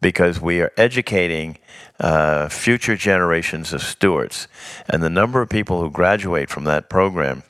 because we are educating uh, future generations of stewards. And the number of people who graduate from that program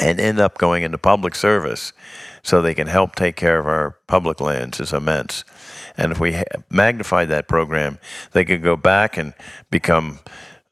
and end up going into public service so they can help take care of our public lands is immense. And if we magnified that program, they could go back and become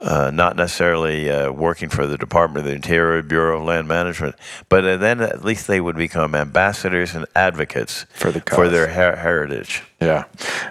uh, not necessarily uh, working for the Department of the Interior, Bureau of Land Management, but uh, then at least they would become ambassadors and advocates For the for their her- heritage. yeah.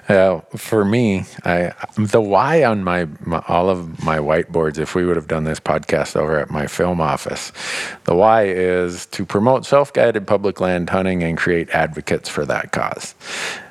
Uh, for me, I the why on my, my all of my whiteboards. If we would have done this podcast over at my film office, the why is to promote self-guided public land hunting and create advocates for that cause.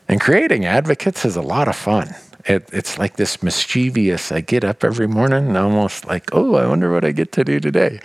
And creating advocates is a lot of fun. It, it's like this mischievous. I get up every morning and almost like, oh, I wonder what I get to do today.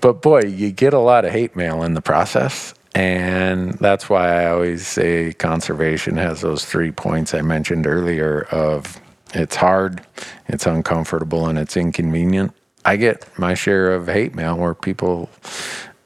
But boy, you get a lot of hate mail in the process. And that's why I always say conservation has those three points I mentioned earlier of it's hard, it's uncomfortable, and it's inconvenient. I get my share of hate mail where people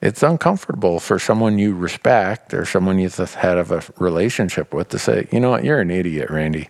it's uncomfortable for someone you respect or someone you've had a relationship with to say, you know what, you're an idiot, Randy.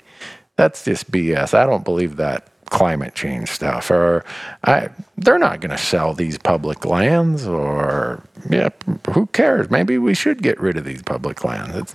That's just BS. I don't believe that climate change stuff. Or I, they're not going to sell these public lands. Or yeah, who cares? Maybe we should get rid of these public lands. It's,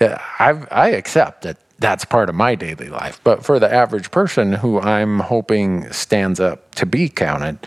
yeah, I've, I accept that that's part of my daily life. But for the average person who I'm hoping stands up to be counted,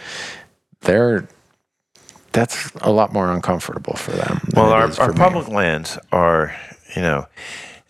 they're that's a lot more uncomfortable for them. Well, our, our public lands are, you know,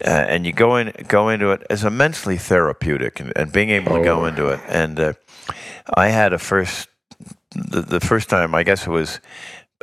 uh, and you go in go into it as immensely therapeutic, and, and being able to go Oh. into it. And uh, I had a first, the, the first time, I guess it was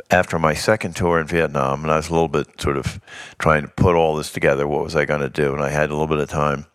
after my second tour in Vietnam, and I was a little bit sort of trying to put all this together. What was I going to do? And I had a little bit of time,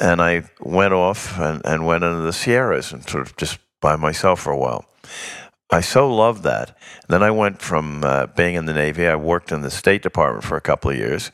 and I went off and, and went into the Sierras and sort of just by myself for a while. I so loved that. Then I went from uh, being in the Navy. I worked in the State Department for a couple of years.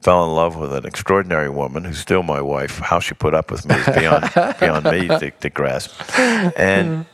Fell in love with an extraordinary woman who's still my wife. How she put up with me is beyond beyond me to, to grasp. And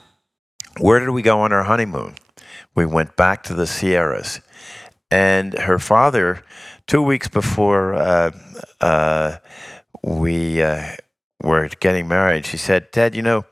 where did we go on our honeymoon? We went back to the Sierras, and her father, two weeks before uh, uh, we uh, were getting married, she said, "Ted, you know."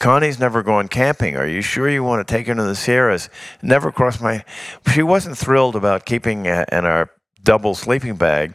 Connie's never gone camping. Are you sure you want to take her to the Sierras? Never crossed my. She wasn't thrilled about keeping uh, in our double sleeping bag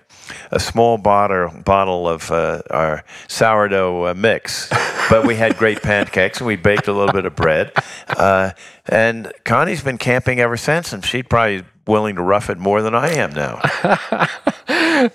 a small bottle bottle of uh, our sourdough uh, mix. but we had great pancakes and we baked a little bit of bread. Uh, and Connie's been camping ever since, and she'd probably willing to rough it more than I am now.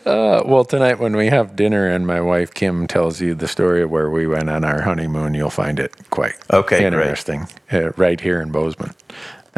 uh, well, tonight when we have dinner and my wife Kim tells you the story of where we went on our honeymoon, you'll find it quite okay, interesting uh, right here in Bozeman.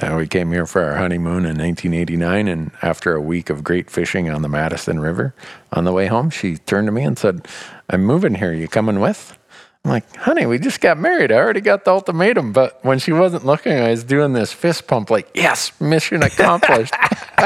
Uh, we came here for our honeymoon in 1989, and after a week of great fishing on the Madison River, on the way home, she turned to me and said, I'm moving here. You coming with? I'm like, honey, we just got married. I already got the ultimatum. But when she wasn't looking, I was doing this fist pump, like, yes, mission accomplished.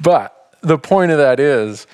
but the point of that is,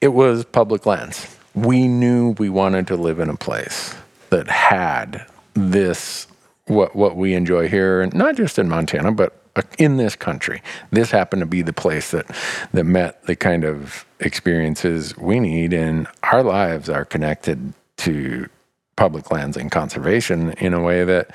it was public lands. We knew we wanted to live in a place that had this what what we enjoy here, and not just in Montana, but uh, in this country. This happened to be the place that that met the kind of experiences we need, and our lives are connected to public lands and conservation in a way that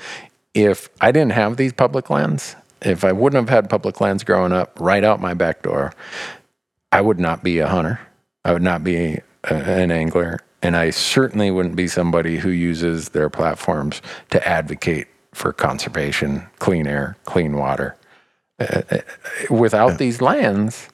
if I didn't have these public lands, if I wouldn't have had public lands growing up right out my back door, I would not be a hunter. I would not be a, an angler. And I certainly wouldn't be somebody who uses their platforms to advocate for conservation, clean air, clean water. Uh, uh, without yeah. these lands,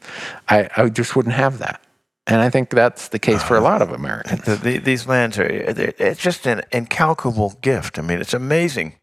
I, I just wouldn't have that. And I think that's the case for a lot of Americans. The, the, these lands are, it's just an incalculable gift. I mean, it's amazing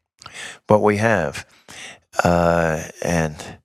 what we have. Uh, and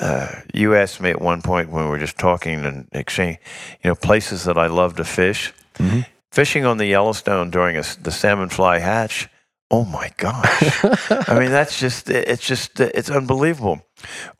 uh, you asked me at one point when we were just talking and exchange, you know, places that I love to fish. Mm-hmm. Fishing on the Yellowstone during a, the salmon fly hatch oh my gosh. I mean, that's just, it's just, it's unbelievable.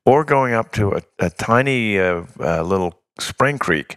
Or going up to a, a tiny uh, uh, little Spring Creek,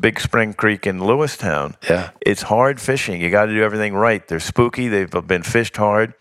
big Spring Creek in Lewistown. Yeah. It's hard fishing. You got to do everything right. They're spooky. They've been fished hard.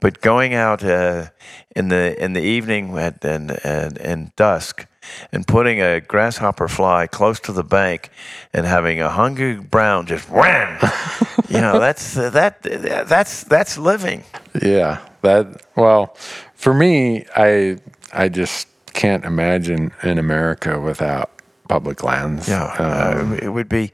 But going out uh, in the in the evening at, and, and, and dusk and putting a grasshopper fly close to the bank and having a hungry brown just wham, you know, that's uh, that that's that's living. Yeah, that well, for me, I I just can't imagine in America without public lands. Yeah, um, uh, it would be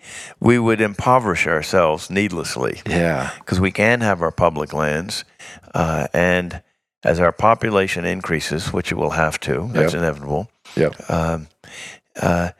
we would impoverish ourselves needlessly. Yeah, because we can have our public lands, uh, and as our population increases, which it will have to, that's yep. inevitable. Yep. Um, uh,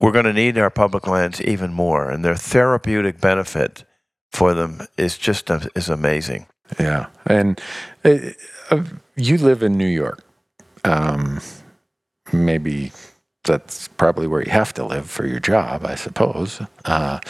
we're going to need our public lands even more, and their therapeutic benefit for them is just uh, is amazing. Yeah, and uh, uh, you live in New York. Um, maybe that's probably where you have to live for your job, I suppose. Uh,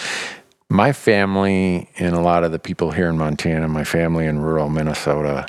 my family and a lot of the people here in Montana, my family in rural Minnesota,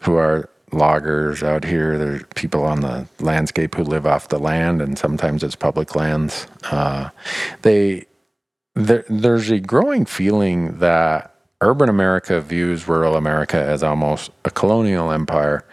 who are loggers out here. There's people on the landscape who live off the land, and sometimes it's public lands. Uh, they there, there's a growing feeling that urban America views rural America as almost a colonial empire.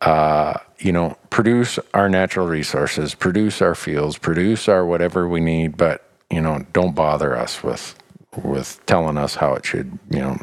Uh, you know, produce our natural resources, produce our fields, produce our whatever we need, but you know, don't bother us with with telling us how it should. You know,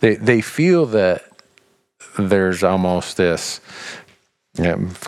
they they feel that there's almost this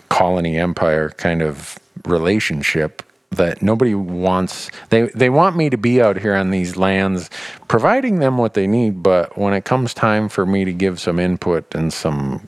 colony empire kind of relationship that nobody wants. They they want me to be out here on these lands providing them what they need but when it comes time for me to give some input and some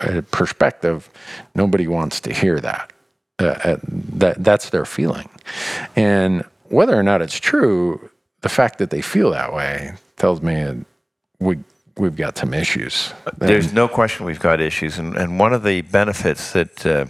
uh, perspective nobody wants to hear that. Uh, uh, that that's their feeling. And whether or not it's true the fact that they feel that way tells me we we've got some issues. There's no question we've got issues, and, and one of the benefits that uh,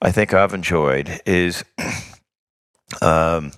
I think I've enjoyed is um,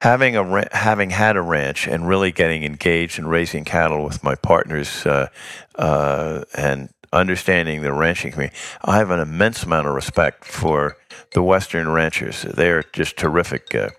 having a having had a ranch and really getting engaged in raising cattle with my partners uh, uh, and understanding the ranching community. I have an immense amount of respect for the Western ranchers. They're just terrific uh,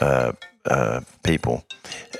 uh, uh, people,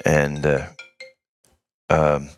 and um,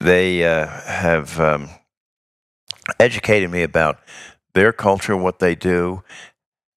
they uh, have um, educated me about their culture, what they do,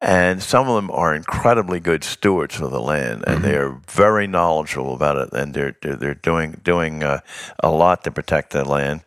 and some of them are incredibly good stewards of the land, and mm-hmm. they're very knowledgeable about it, and they're they're, they're doing doing uh, a lot to protect the land.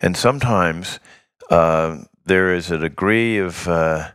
And sometimes uh, there is a degree of uh,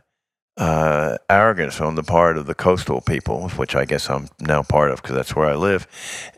uh, arrogance on the part of the coastal people, which I guess I'm now part of because that's where I live,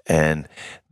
and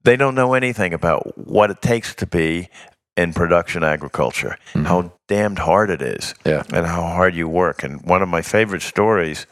they don't know anything about what it takes to be in production agriculture, how damned hard it is, Yeah. and how hard you work. And one of my favorite stories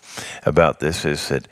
about this is that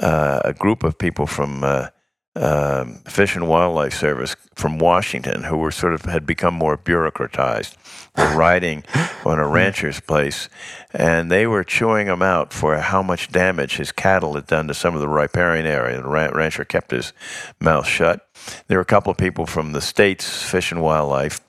uh, a group of people from uh, um, Fish and Wildlife Service from Washington, who were sort of had become more bureaucratized, were riding on a rancher's place, and they were chewing him out for how much damage his cattle had done to some of the riparian area. The ran- rancher kept his mouth shut. There were a couple of people from the state's Fish and Wildlife.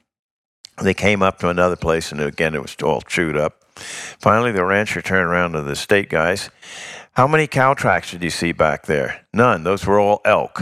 They came up to another place, and again, it was all chewed up. Finally, the rancher turned around to the state guys. How many cow tracks did you see back there? None. Those were all elk.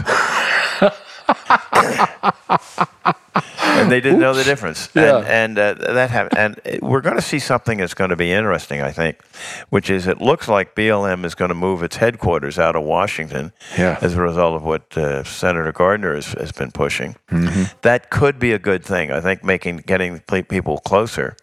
and they didn't know the difference. Yeah. And, and uh, that happened. And we're going to see something that's going to be interesting, I think, which is it looks like BLM is going to move its headquarters out of Washington Yeah. as a result of what uh, Senator Gardner has, has been pushing. Mm-hmm. That could be a good thing. I think making getting people closer,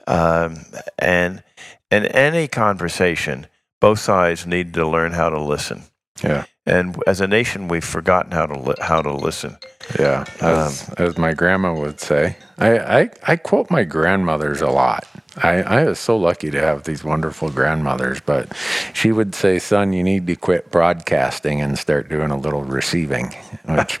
um, and in any conversation, both sides need to learn how to listen. Yeah. And as a nation, we've forgotten how to li- how to listen. Yeah, as, as my grandma would say, I, I, I quote my grandmothers a lot. I, I was so lucky to have these wonderful grandmothers, but she would say, Son, you need to quit broadcasting and start doing a little receiving, which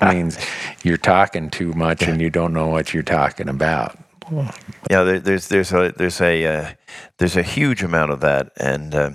means you're talking too much and you don't know what you're talking about. Yeah, there, there's there's a there's a uh, there's a huge amount of that, and uh,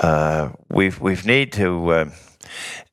uh, we've we've need to, uh,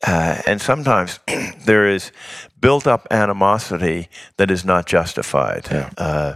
uh, and sometimes there is built up animosity that is not justified, Yeah. uh,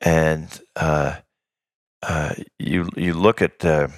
and uh, uh, you you look at. Uh,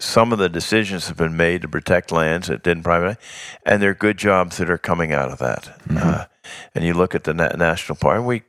some of the decisions that have been made to protect lands that didn't private, and there are good jobs that are coming out of that. Uh, and you look at the na- national park, we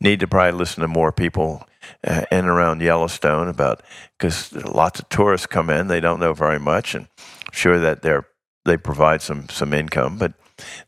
need to probably listen to more people uh, in and around Yellowstone about because lots of tourists come in, they don't know very much, and sure that they're they provide some some income, but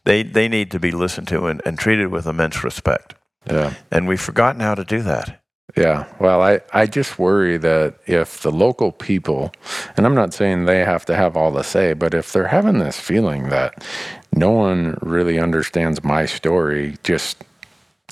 they they need to be listened to and, and treated with immense respect. Yeah. And we've forgotten how to do that. Yeah. Well, I, I just worry that if the local people, and I'm not saying they have to have all the say, but if they're having this feeling that no one really understands my story, just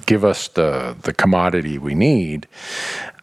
give us the, the commodity we need,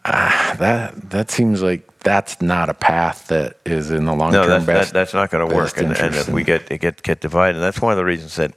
ah, that, that seems like that's not a path that is in the long No, term that's, that, that's not going to work. And, and if we get get get divided, and that's one of the reasons that,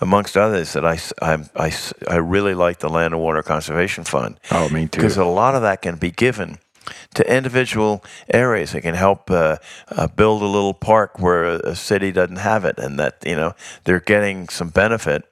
amongst others, that I I s- I really like the Land and Water Conservation Fund. oh, me too. because a lot of that can be given to individual areas. It can help uh, uh, build a little park where a, a city doesn't have it, and that you know they're getting some benefit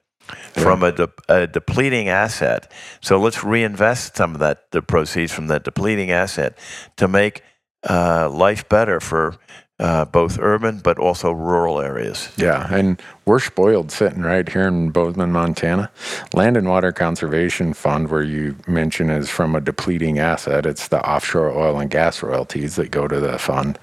from a, de- a depleting asset. So let's reinvest some of that the proceeds from that depleting asset to make uh, life better for. Uh, both urban but also rural areas. Yeah, and we're spoiled sitting right here in Bozeman, Montana. Land and Water Conservation Fund, where you mention, is from a depleting asset. It's the offshore oil and gas royalties that go to the fund.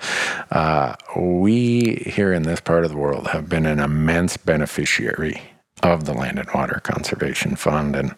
Uh, we here in this part of the world have been an immense beneficiary of the Land and Water Conservation Fund. And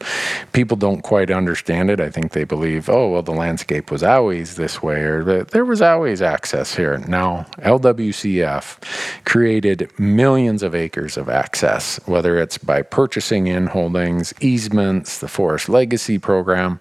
people don't quite understand it. I think they believe, oh, well, the landscape was always this way, or there was always access here. Now, LWCF created millions of acres of access, whether it's by purchasing in holdings, easements, the Forest Legacy Program.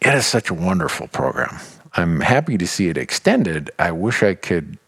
It is such a wonderful program. I'm happy to see it extended. I wish I could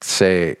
say,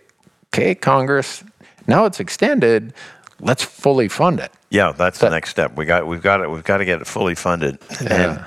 okay, Congress, now it's extended. Let's fully fund it. Yeah, that's the next step. We got we've got it. We've got to get it fully funded. And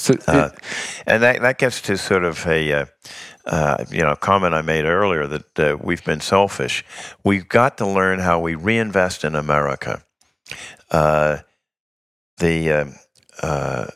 So Uh, and that, that gets to sort of a uh, uh, you know comment I made earlier that uh, we've been selfish. We've got to learn how we reinvest in America. Uh, the um, uh,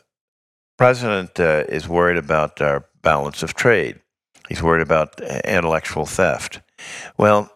president uh, is worried about our balance of trade. He's worried about uh, intellectual theft. Well,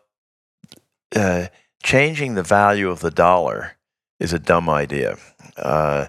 uh, changing the value of the dollar is a dumb idea. Uh,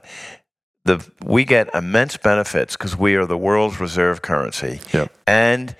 the we get immense benefits because we are the world's reserve currency, Yep. and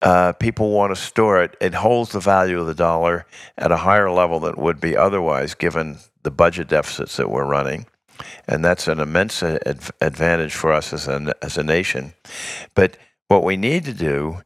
uh, people want to store it. It holds the value of the dollar at a higher level than it would be otherwise, given the budget deficits that we're running, and that's an immense uh, adv- advantage for us as a as a nation. But what we need to do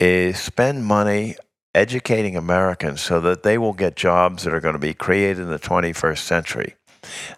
is spend money educating Americans so that they will get jobs that are going to be created in the 21st century.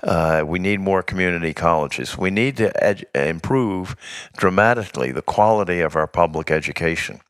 Uh, we need more community colleges. We need to improve dramatically the quality of our public education.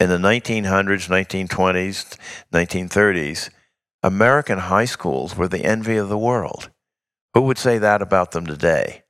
In the 1900s, 1920s, 1930s, American high schools were the envy of the world. Who would say that about them today?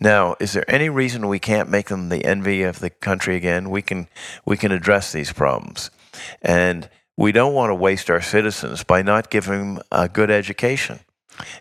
Now, is there any reason we can't make them the envy of the country again? We can, we can address these problems. And we don't want to waste our citizens by not giving them a good education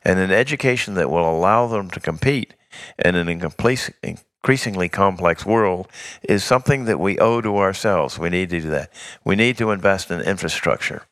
and an education that will allow them to compete in an increasingly complex world is something that we owe to ourselves. We need to do that. We need to invest in infrastructure.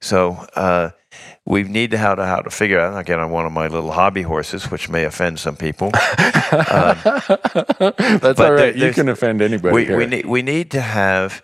So uh, we need to how to how to figure out. Again, I'm one of my little hobby horses, which may offend some people. um, That's all right. You can offend anybody. We, we need we need to have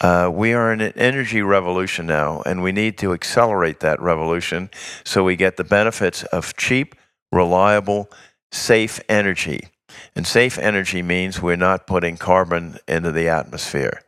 uh, we are in an energy revolution now, and we need to accelerate that revolution so we get the benefits of cheap, reliable, safe energy. And safe energy means we're not putting carbon into the atmosphere.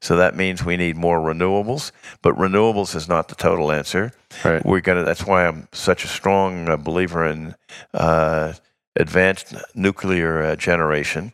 So that means we need more renewables, but renewables is not the total answer. Right. We're gonna. That's why I'm such a strong uh, believer in uh, advanced nuclear uh, generation.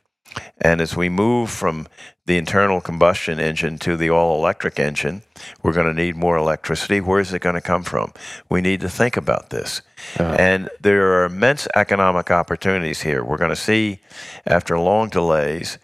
And as we move from the internal combustion engine to the all electric engine, we're going to need more electricity. Where is it going to come from? We need to think about this. Uh-huh. And there are immense economic opportunities here. We're going to see, after long delays,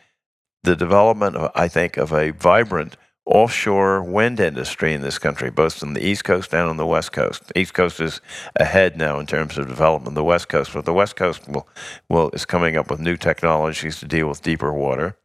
the development, of, I think, of a vibrant offshore wind industry in this country, both on the East Coast and on the West Coast. The East Coast is ahead now in terms of development. The West Coast, but the West Coast will, will is coming up with new technologies to deal with deeper water.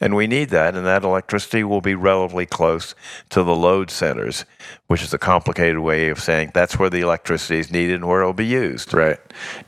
And we need that, and that electricity will be relatively close to the load centers, which is a complicated way of saying that's where the electricity is needed and where it will be used. Right.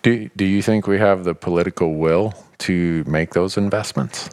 Do, do you think we have the political will to make those investments?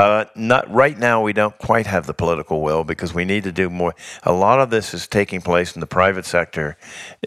Uh, not right now. We don't quite have the political will because we need to do more. A lot of this is taking place in the private sector.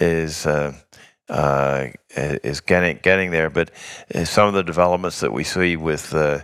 Is uh, uh, is getting getting there, but uh, some of the developments that we see with uh,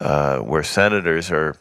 uh, where senators are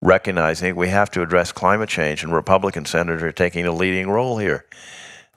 recognizing we have to address climate change, and Republican senators are taking a leading role here.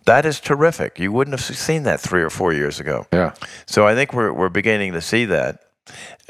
That is terrific. You wouldn't have seen that three or four years ago. Yeah. So I think we're we're beginning to see that,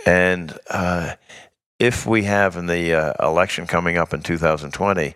and if we have in the uh, election coming up in 2020,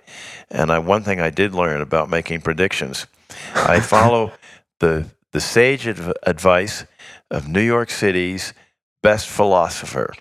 and I, one thing I did learn about making predictions, I follow the the sage adv- advice of New York City's best philosopher.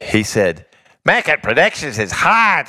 He said, "Making predictions is hard.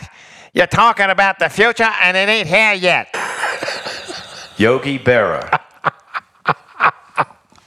You're talking about the future, and it ain't here yet." Yogi Berra.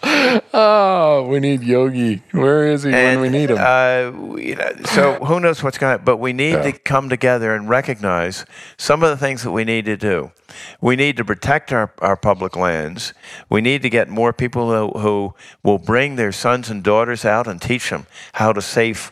oh, we need Yogi. Where is he and, when we need him? Uh, you know, so who knows what's going to But we need yeah. to come together and recognize some of the things that we need to do. We need to protect our, our public lands. We need to get more people who, who will bring their sons and daughters out and teach them how to safe,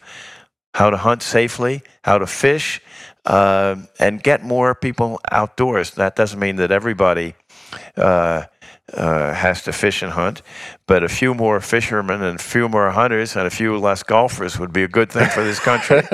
how to hunt safely, how to fish, uh, and get more people outdoors. That doesn't mean that everybody uh, uh, has to fish and hunt, but a few more fishermen and a few more hunters and a few less golfers would be a good thing for this country.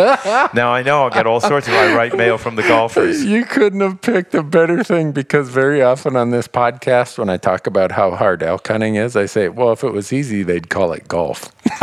now I know I'll get all sorts of irate mail from the golfers. You couldn't have picked a better thing because very often on this podcast, when I talk about how hard elk hunting is, I say, "Well, if it was easy, they'd call it golf."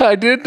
I did.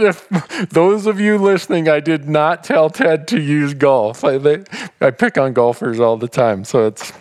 Those of you listening, I did not tell Ted to use golf. I, they, I pick on golfers all the time, so it's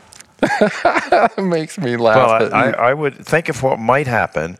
makes me laugh. Well, I, I, would think of what might happen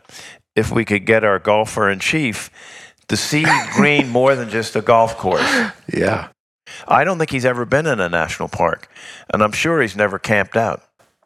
if we could get our golfer in chief to see green more than just a golf course. Yeah. I don't think he's ever been in a national park, and I'm sure he's never camped out.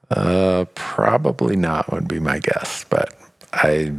Uh, probably not would be my guess, but I.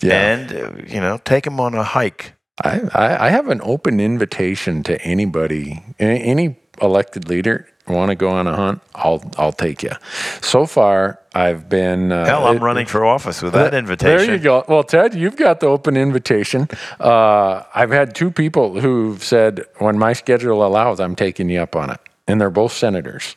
Yeah. And uh, you know, take him on a hike. I, I, I have an open invitation to anybody, any elected leader want to go on a hunt, I'll I'll take you. So far, I've been. Uh, Hell, I'm it, running for office with that invitation. There you go. Well, Ted, you've got the open invitation. Uh, I've had two people who've said, when my schedule allows, I'm taking you up on it, and they're both senators.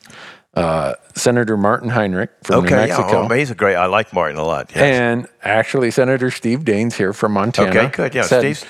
Uh, Senator Martin Heinrich from okay, New Mexico. Yeah, oh, he's a great. I like Martin a lot. Yes. And actually, Senator Steve Daines here from Montana. Okay, good. Yeah, said, Steve's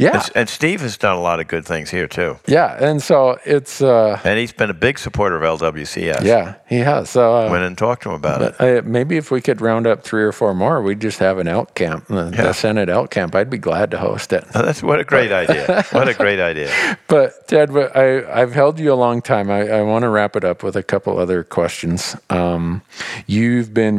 Yeah. And, and Steve has done a lot of good things here too, Yeah, and so it's uh, and he's been a big supporter of LWCF. yeah, he has. So uh, went and talked to him about it. uh, maybe if we could round up three or four more, we'd just have an elk camp, the, Yeah. the Senate elk camp. I'd be glad to host it. Oh, that's what a great idea. What a great idea. But Ted, I, I've held you a long time. I, I want to wrap it up with a couple other questions. Um, you've been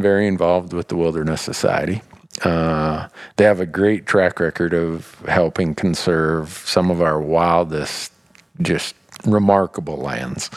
very involved with the Wilderness Society. Uh, they have a great track record of helping conserve some of our wildest, just remarkable lands.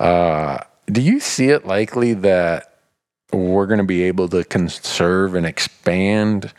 Uh, do you see it likely that we're going to be able to conserve and expand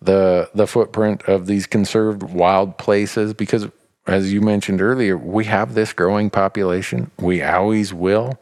the the footprint of these conserved wild places? Because as you mentioned earlier we have this growing population. We always will.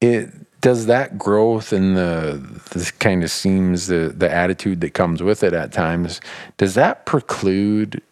It does that growth and the this kind of seems the the attitude that comes with it at times does that preclude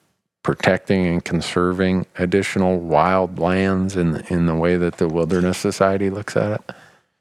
protecting and conserving additional wild lands in in the way that the wilderness society looks at it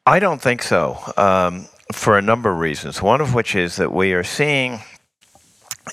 I don't think so, um, for a number of reasons. One of which is that we are seeing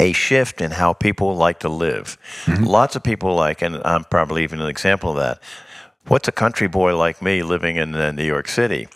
a shift in how people like to live. Lots of people like, and I'm probably even an example of that. What's a country boy like me living in uh, New York City?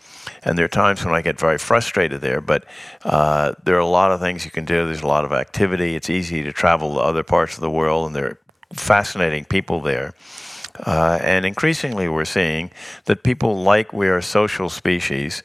And there are times when I get very frustrated there, but uh, there are a lot of things you can do. There's a lot of activity. It's easy to travel to other parts of the world, and there are fascinating people there. Uh, and increasingly, we're seeing that people like we are social species,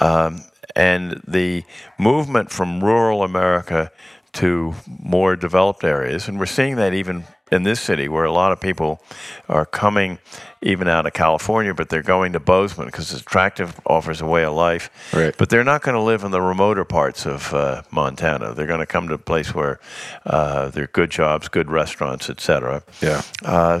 um, and the movement from rural America to more developed areas, and we're seeing that even in this city, where a lot of people are coming even out of California, but they're going to Bozeman because it's attractive, offers a way of life. Right. But they're not going to live in the remoter parts of uh, Montana. They're going to come to a place where uh, there are good jobs, good restaurants, etc. yeah Uh,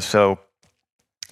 so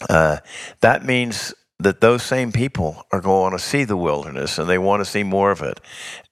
uh, that means that those same people are going to see the wilderness and they want to see more of it.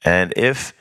And if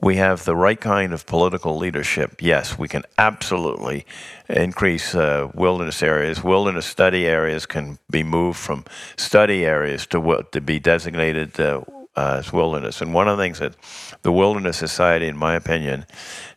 we have the right kind of political leadership, yes, we can absolutely increase uh, wilderness areas. Wilderness study areas can be moved from study areas to to be designated uh, as wilderness. And one of the things that the Wilderness Society, in my opinion,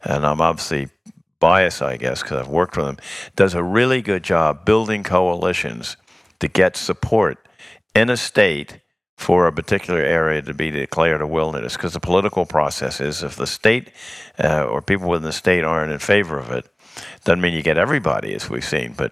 and I'm obviously biased, I guess, because I've worked with them, does a really good job building coalitions to get support in a state for a particular area to be declared a wilderness. Because the political process is if the state uh, or people within the state aren't in favor of it, doesn't mean you get everybody, as we've seen. But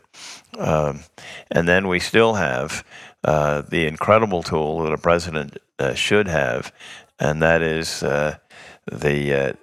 um, and then we still have uh, the incredible tool that a president uh, should have, and that is uh, the uh,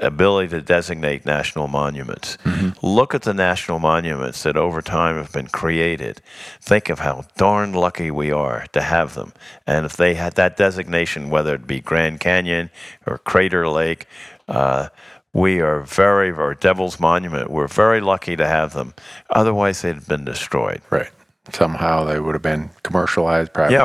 ability to designate national monuments. Look at the national monuments that over time have been created. Think of how darn lucky we are to have them. And if they had that designation, whether it be Grand Canyon or Crater Lake, uh, we are very, or Devil's Monument, we're very lucky to have them. Otherwise, they'd have been destroyed. right somehow they would have been commercialized privatized Yeah,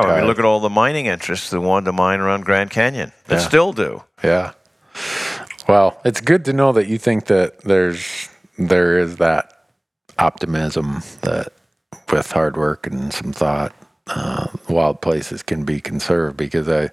I mean, look at all the mining interests that wanted to mine around Grand Canyon, They Yeah. still do. Yeah. Well, it's good to know that you think that there's there is that optimism that with hard work and some thought, uh, wild places can be conserved. Because I,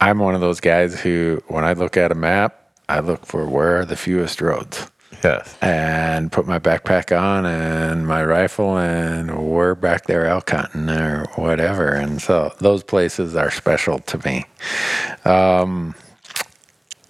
I'm one of those guys who, when I look at a map, I look for where are the fewest roads Yes. and put my backpack on and my rifle and we're back there elk hunting or whatever. And so those places are special to me. Um,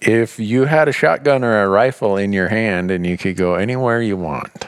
if you had a shotgun or a rifle in your hand and you could go anywhere you want,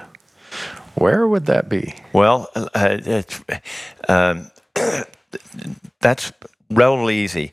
where would that be? Well, uh, it's, um, that's relatively easy.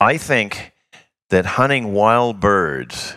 I think that hunting wild birds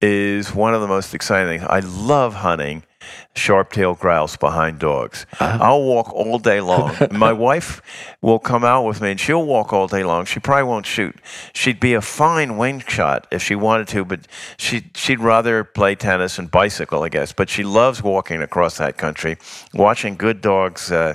is one of the most exciting things. I love hunting sharp-tailed grouse behind dogs. I'll walk all day long. My wife will come out with me and she'll walk all day long. She probably won't shoot. She'd be a fine wing shot if she wanted to, but she she'd rather play tennis and bicycle, I guess. But she loves walking across that country, watching good dogs. Uh,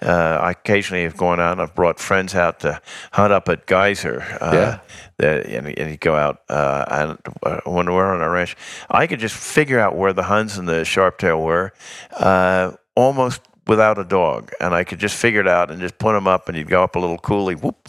uh, I occasionally have gone out and I've brought friends out to hunt up at Geyser. Uh, Yeah. The- and, and you go out uh, and uh, when we're on a ranch, I could just figure out where the Huns and the Sharptail were uh, almost without a dog, and I could just figure it out and just put them up, and you'd go up a little coulee, whoop,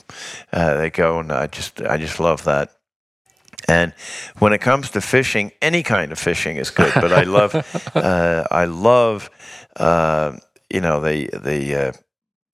uh, they go, and I just I just love that. And when it comes to fishing, any kind of fishing is good. But I love, uh, I love, uh, you know, the the uh,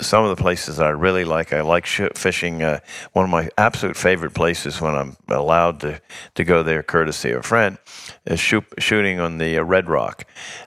some of the places I really like. I like sh- fishing. Uh, one of my absolute favorite places when I'm allowed to to go there, courtesy of a friend, is shoot, shooting on the uh, Red Rock,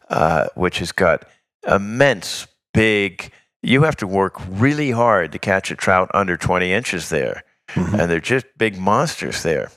uh, which has got immense big. You have to work really hard to catch a trout under 20 inches there, and they're just big monsters there.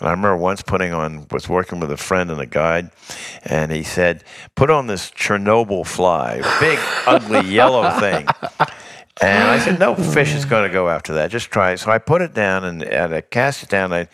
And I remember once putting on, was working with a friend and a guide, and he said, put on this Chernobyl fly, big, ugly yellow thing. And I said, no fish is going to go after that. Just try it. So I put it down and, and I cast it down. I,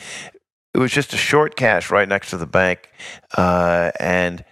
it was just a short cast right next to the bank. Uh, and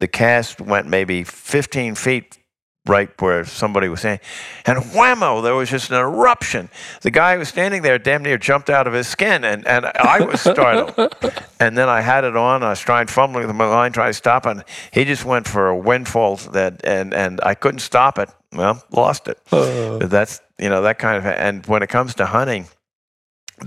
the cast went maybe 15 feet right where somebody was saying, and whammo, there was just an eruption. The guy who was standing there damn near jumped out of his skin, and, and I was startled. and then I had it on, I was trying, fumbling with my line, trying to stop, and he just went for a windfall that, and, and I couldn't stop it. Well, lost it. But That's, you know, that kind of, and when it comes to hunting,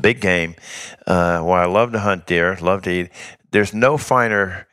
big game, uh, while I love to hunt deer, love to eat, there's no finer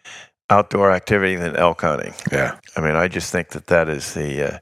outdoor activity than elk hunting. Yeah. I mean, I just think that that is the uh,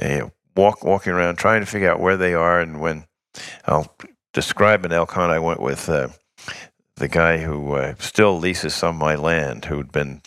a walk walking around trying to figure out where they are, and when I'll describe an elk hunt, I went with uh, the guy who uh, still leases some of my land, who'd been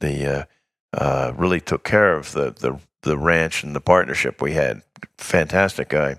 the uh, uh, really took care of the, the the ranch and the partnership we had. Fantastic guy,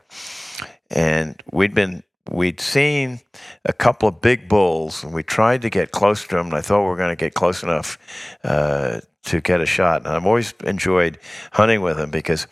and we'd been we'd seen a couple of big bulls, and we tried to get close to them. And I thought we were going to get close enough uh, to get a shot. And I've always enjoyed hunting with him because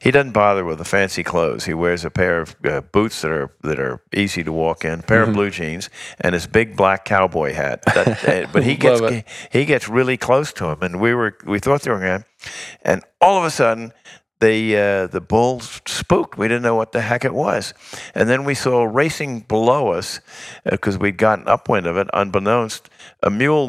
he doesn't bother with the fancy clothes. He wears a pair of uh, boots that are that are easy to walk in, a pair of blue jeans, and his big black cowboy hat. That, uh, but he gets it. he gets really close to him, and we were we thought they were going, to and all of a sudden. The uh, the bulls spooked. We didn't know what the heck it was, and then we saw racing below us because we'd gotten upwind of it, unbeknownst, a mule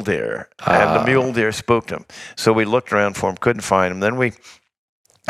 deer, and the mule deer spooked him. So we looked around for him, couldn't find him. Then we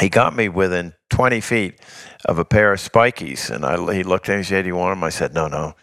he got me within 20 feet of a pair of spikies, and I, he looked at me and said, "Do you want them?" I said, "No, no,"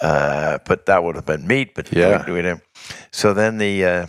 uh, but that would have been meat. But Yeah. we, we didn't. So then the uh,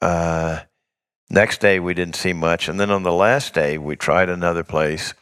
uh, next day we didn't see much, and then on the last day we tried another place,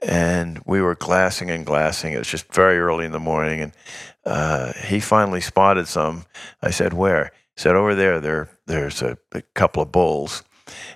and we were glassing and glassing. It was just very early in the morning, and uh, he finally spotted some. I said, "Where?" He said, "Over there. There, there's a, a couple of bulls."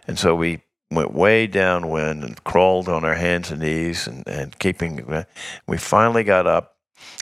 And so we went way downwind and crawled on our hands and knees and, and keeping. We finally got up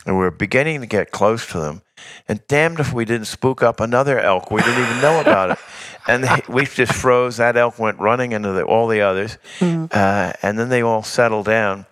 and we were beginning to get close to them. And damned if we didn't spook up another elk. We didn't even know about it. And they- we just froze. That elk went running into the, all the others. Uh, and then they all settled down.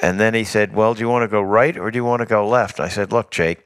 And then he said, Well, do you want to go right or do you want to go left? I said, Look, Jake,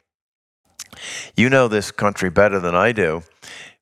you know this country better than I do.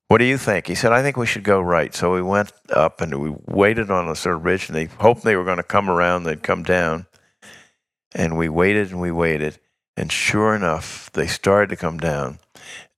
What do you think? He said, I think we should go right. So we went up and we waited on a sort of ridge and they hoped they were going to come around, they'd come down. And we waited and we waited. And sure enough, they started to come down.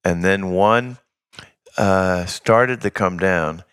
And then one uh, started to come down.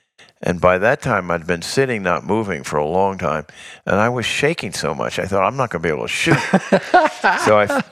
And by that time, I'd been sitting, not moving for a long time. And I was shaking so much, I thought, I'm not going to be able to shoot. so I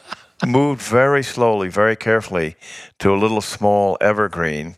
moved very slowly, very carefully to a little small evergreen.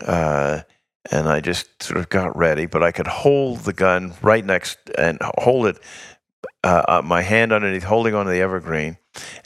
Uh, and I just sort of got ready, but I could hold the gun right next and hold it, uh, uh, my hand underneath, holding onto the evergreen.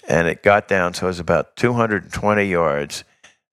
And it got down, so it was about 220 yards.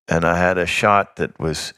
And I had a shot that was,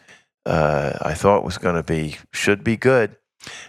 uh, I thought was going to be, should be good.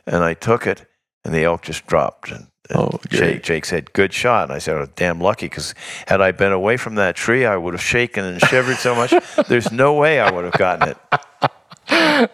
And I took it, and the elk just dropped. And, and Oh, Jake. Jake said, "Good shot." And I said, "I was damn lucky because had I been away from that tree, I would have shaken and shivered so much. There's no way I would have gotten it."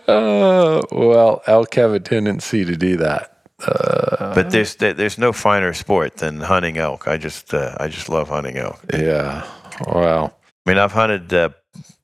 Uh, well, elk have a tendency to do that. Uh, But there's there's no finer sport than hunting elk. I just uh, I just love hunting elk. yeah. Wow. I mean, I've hunted uh,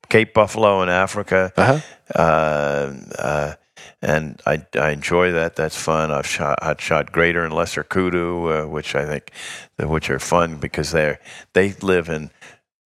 Cape buffalo in Africa, Uh-huh. uh, uh, and I, I enjoy that. That's fun. I've shot I've shot greater and lesser kudu, uh, which I think which are fun because they're they live in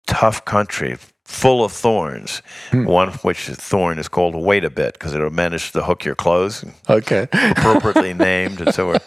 tough country full of thorns. One of which thorn is called wait a bit because it'll manage to hook your clothes. Okay. appropriately named and so on.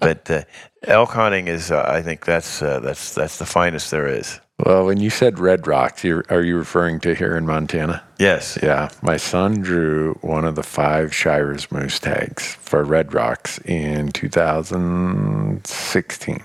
But uh, elk hunting is, uh, I think that's uh, that's that's the finest there is. Well, when you said Red Rocks, are you referring to here in Montana? Yes. Yeah, my son drew one of the five Shiras moose tags for Red Rocks in 2016.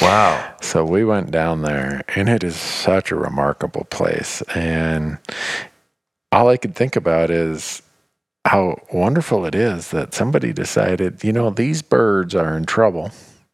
Wow. So we went down there, and it is such a remarkable place. And all I could think about is how wonderful it is that somebody decided, you know, these birds are in trouble,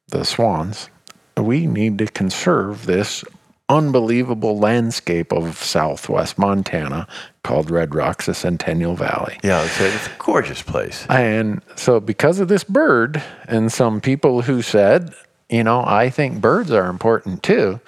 the swans. We need to conserve this unbelievable landscape of southwest Montana called Red Rocks, the Centennial Valley. Yeah, it's a, it's a gorgeous place. And so, because of this bird, and some people who said, you know, I think birds are important too,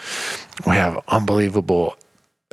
we have unbelievable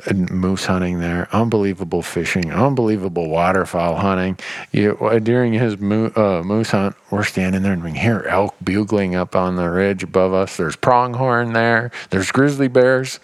uh, moose hunting there, unbelievable fishing, unbelievable waterfowl hunting. You, uh, during his uh, moose hunt, we're standing there and we can hear elk bugling up on the ridge above us. There's pronghorn there. There's grizzly bears.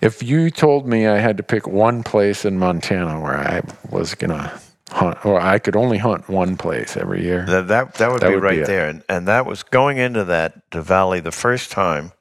If you told me I had to pick one place in Montana where I was gonna hunt, or I could only hunt one place every year, That that, that would That be would right it. there, and and that was going into that the valley the first time.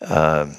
Um,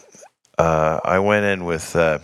uh, I went in with uh,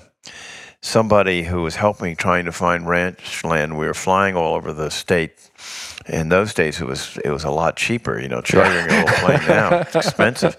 somebody who was helping trying to find ranch land. We were flying all over the state. In those days, it was it was a lot cheaper. You know, chartering a little plane now it's expensive.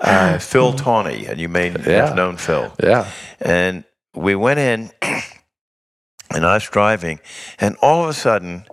Uh, Phil Tawney, and you may Yeah. have known Phil. yeah, And we went in, and I was driving, and all of a sudden,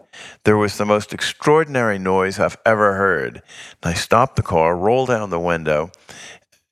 there was the most extraordinary noise I've ever heard. And I stopped the car, rolled down the window,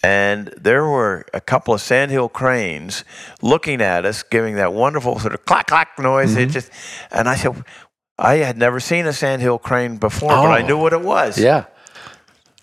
and there were a couple of sandhill cranes looking at us, giving that wonderful sort of clack clack noise. It mm-hmm. just, and I said, I had never seen a sandhill crane before, but I Oh. knew what it was. yeah.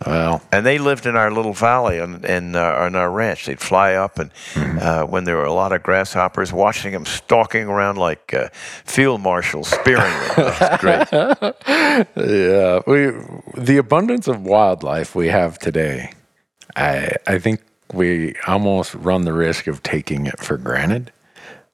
Well, And they lived in our little valley on, in, uh, on our ranch. They'd fly up, and uh, when there were a lot of grasshoppers, watching them stalking around like uh, field marshals, spearing them. It great. yeah, we the abundance of wildlife we have today, I I think we almost run the risk of taking it for granted.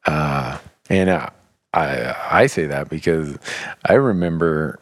Uh, and uh, I I say that because I remember,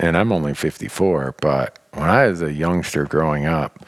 and I'm only 54, but when I was a youngster growing up.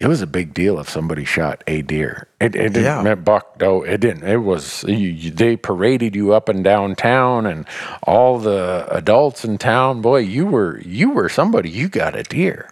It was a big deal if somebody shot a deer. It, it didn't Yeah. buck. No, it didn't. It was you, they paraded you up and down town, and all the adults in town. Boy, you were you were somebody. You got a deer,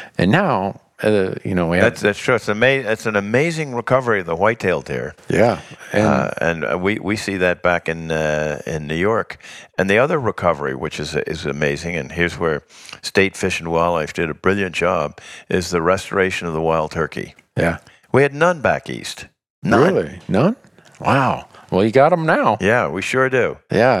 and now uh, you know That's, that's true. It's, ama- it's an amazing recovery of the white-tailed deer. yeah, and Uh, and uh, we, we see that back in uh, in New York, and the other recovery, which is is amazing, and here's where State Fish and Wildlife did a brilliant job, is the restoration of the wild turkey. yeah, We had none back east. None. really none. Wow. Well, you got them now. Yeah, we sure do. Yeah,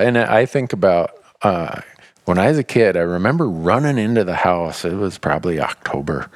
and I think about uh, when I was a kid. I remember running into the house. It was probably October,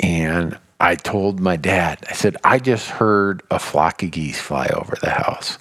and I told my dad. I said, "I just heard a flock of geese fly over the house."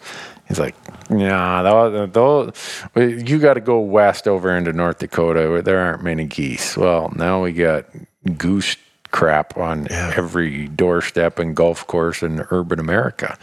He's like, "Nah, those, those you got to go west over into North Dakota where there aren't many geese." Well, now we got goose crap on every doorstep and golf course in urban America.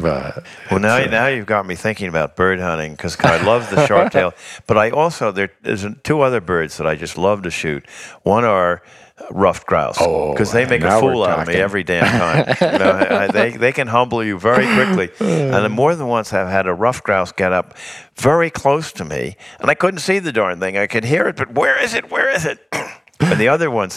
But Well, now uh, now you've got me thinking about bird hunting because I love the sharp tail, but I also there, there's two other birds that I just love to shoot. One are ruffed grouse Oh, because they make a fool out of me every damn time. you know, they they can humble you very quickly, and more than once I've had a ruffed grouse get up very close to me, and I couldn't see the darn thing. I could hear it, but where is it? Where is it? And the other ones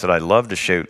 that I love to shoot,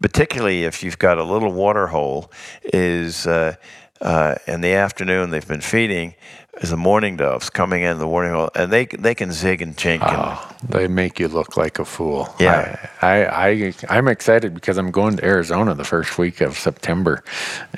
particularly if you've got a little water hole, is uh, uh, in the afternoon they've been feeding, is the mourning doves coming in the warning hole, and they they can zig and chink. and, Oh, they make you look like a fool. Yeah. I, I, I, I'm excited because I'm going to Arizona the first week of September,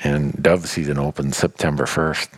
and dove season opens September 1st.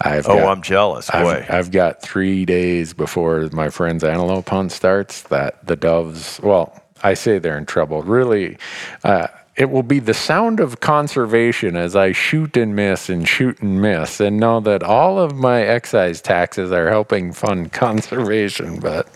I've oh, got, I'm jealous, boy. I've, I've got three days before my friend's antelope hunt starts that the doves, well, I say they're in trouble. Really, uh, it will be the sound of conservation as I shoot and miss and shoot and miss and know that all of my excise taxes are helping fund conservation. But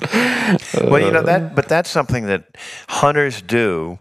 well, you know that, but that's something that hunters do.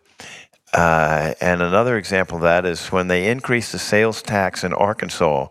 Uh, and another example of that is when they increased the sales tax in Arkansas,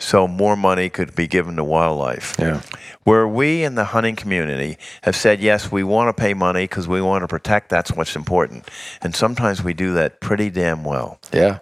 so more money could be given to wildlife. yeah. Where we in the hunting community have said, yes, we want to pay money because we want to protect, that's what's important. And sometimes we do that pretty damn well. Yeah.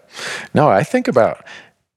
No, I think about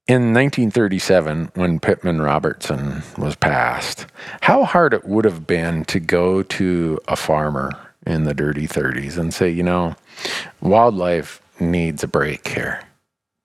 in 1937, when Pittman Robertson was passed, how hard it would have been to go to a farmer in the dirty 30s and say, you know, wildlife needs a break here.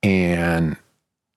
And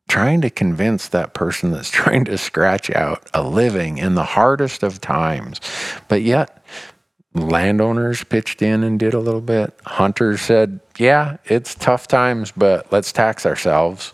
trying to convince that person that's trying to scratch out a living in the hardest of times, but yet landowners pitched in and did a little bit. Hunters said, "Yeah, it's tough times, but let's tax ourselves."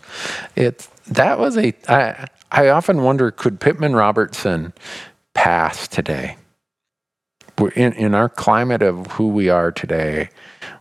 It that was a. I I often wonder, could Pittman Robertson pass today? In in our climate of who we are today,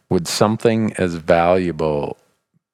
would something as valuable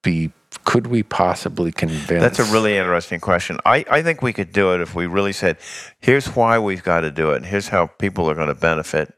be? Could we possibly convince? That's a really interesting question. I, I think we could do it if we really said, here's why we've got to do it, and here's how people are going to benefit.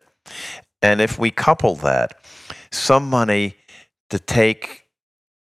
And if we couple that, some money to take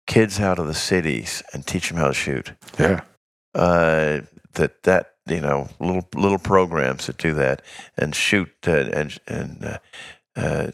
kids out of the cities and teach them how to shoot. yeah. Uh, that that you know little little programs that do that and shoot uh, and and uh, uh,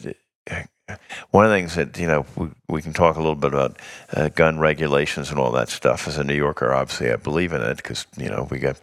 one of the things that you know we, we can talk a little bit about uh, gun regulations and all that stuff. As a New Yorker, obviously, I believe in it because you know we got,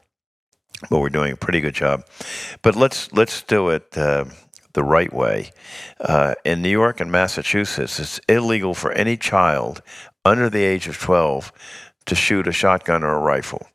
but we're doing a pretty good job. But let's let's do it. Uh, the right way. Uh, in New York and Massachusetts, it's illegal for any child under the age of 12 to shoot a shotgun or a rifle.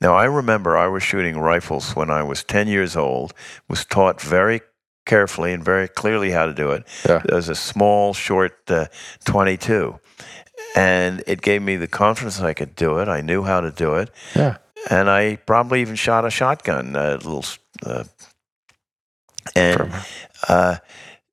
Now, I remember I was shooting rifles when I was 10 years old, was taught very carefully and very clearly how to do it. Yeah. There was a small, short uh, 22. And it gave me the confidence I could do it. I knew how to do it. Yeah. And I probably even shot a shotgun, a little. Uh, and uh,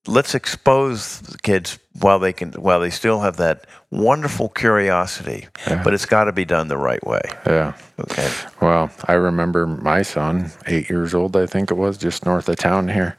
let's expose the kids while they can, while they still have that wonderful curiosity. Yeah. But it's got to be done the right way. Yeah. Okay. Well, I remember my son, eight years old, I think it was, just north of town here.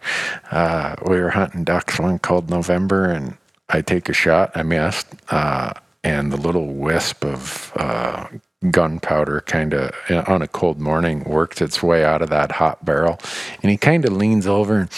Uh, we were hunting ducks one cold November, and I take a shot. I missed, uh, and the little wisp of uh, gunpowder kind of on a cold morning worked its way out of that hot barrel, and he kind of leans over and.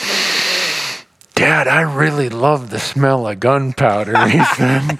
Dad, I really love the smell of gunpowder, said.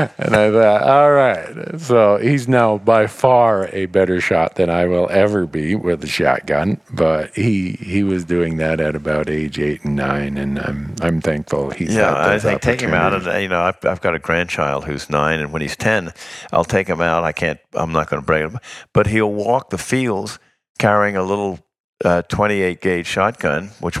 and I thought, all right. So he's now by far a better shot than I will ever be with a shotgun. But he he was doing that at about age eight and nine, and I'm I'm thankful he's Yeah, I think take him out. And, you know, I've, I've got a grandchild who's nine, and when he's ten, I'll take him out. I can't. I'm not going to break him, but he'll walk the fields carrying a little uh, 28 gauge shotgun, which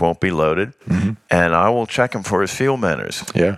won't be loaded, and I will check him for his field manners. Yeah,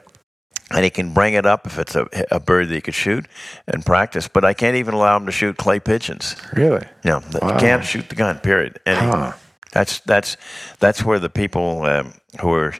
And he can bring it up if it's a, a bird that he could shoot and practice. But I can't even allow him to shoot clay pigeons. really. You know, Wow. you can't shoot the gun. Period. And Huh. that's that's that's where the people um, who are,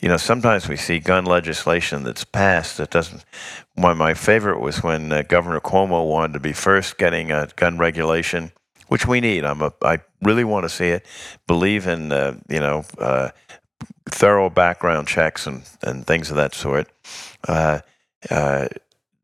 you know, sometimes we see gun legislation that's passed that doesn't. One of my favorite was when uh, Governor Cuomo wanted to be first getting a gun regulation, which we need. I'm a I really want to see it. Believe in uh, you know. Uh, thorough background checks and, and things of that sort. Uh, uh,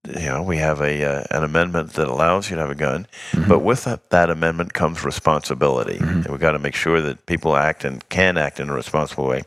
you know, we have a uh, an amendment that allows you to have a gun, but with that, that amendment comes responsibility, and we've got to make sure that people act and can act in a responsible way.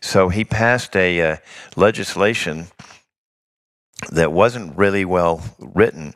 So he passed a uh, legislation that wasn't really well written,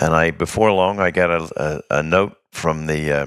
and I before long I got a, a, a note from the uh,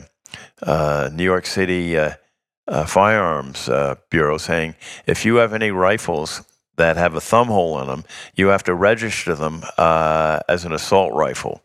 uh, New York City uh, uh, Firearms uh, Bureau saying if you have any rifles that have a thumb hole in them, you have to register them uh, as an assault rifle.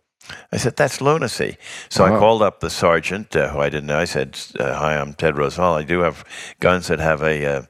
I said, that's lunacy. So I called up the sergeant, uh, who I didn't know. I said, uh, Hi, I'm Ted Roosevelt. I do have guns that have a uh,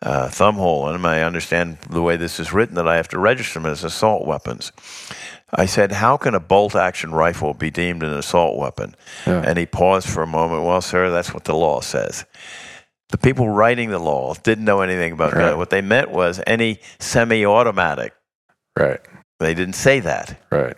uh, thumb hole in them. I understand the way this is written that I have to register them as assault weapons. I said, How can a bolt action rifle be deemed an assault weapon? Yeah. And he paused for a moment. Well, sir, that's what the law says. The people writing the law didn't know anything about Right. What they meant was any semi automatic. Right. They didn't say that. Right.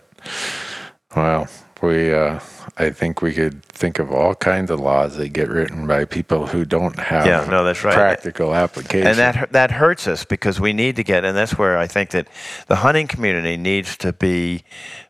Well, we, uh, I think we could think of all kinds of laws that get written by people who don't have Yeah, no, that's right. practical application. And that that hurts us because we need to get, and that's where I think that the hunting community needs to be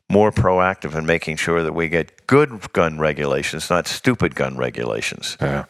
more proactive in making sure that we get good gun regulations, not stupid gun regulations. Yeah.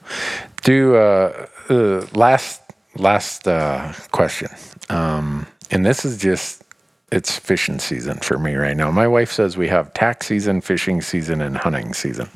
Do uh, uh, last last uh, question, um, and this is just it's fishing season for me right now. My wife says we have tax season, fishing season, and hunting season.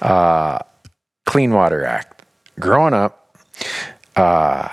Uh, Clean Water Act. Growing up, uh,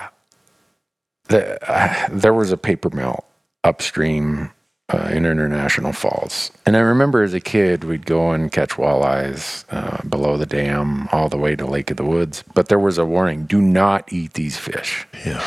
the, uh, there was a paper mill upstream uh, in International Falls. And I remember as a kid, we'd go and catch walleyes uh, below the dam all the way to Lake of the Woods. But there was a warning do not eat these fish. Yeah.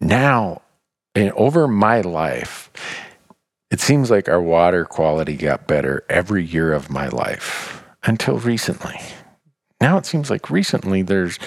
Now, and over my life, it seems like our water quality got better every year of my life until recently. Now it seems like recently there's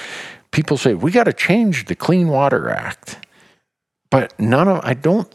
people say we got to change the Clean Water Act. But none of I don't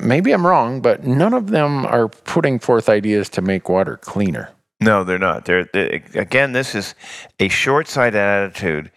maybe I'm wrong, but none of them are putting forth ideas to make water cleaner. No, they're not. They're, they again. This is a short-sighted attitude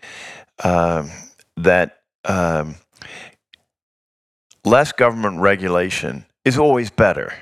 um, that um, less government regulation is always better.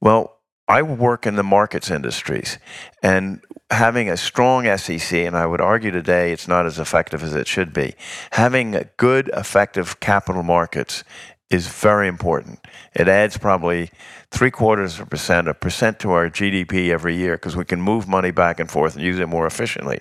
Well, I work in the markets industries, and having a strong SEC, and I would argue today it's not as effective as it should be. Having good, effective capital markets is very important. It adds probably three quarters of a percent, a percent to our GDP every year because we can move money back and forth and use it more efficiently.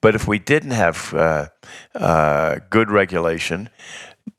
But if we didn't have uh, uh, good regulation,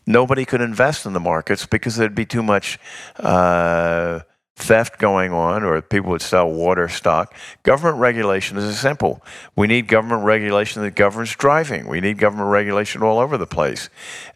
nobody could invest in the markets because there'd be too much. Uh, theft going on or people would sell water stock. Government regulation is a simple. We need government regulation that governs driving. We need government regulation all over the place.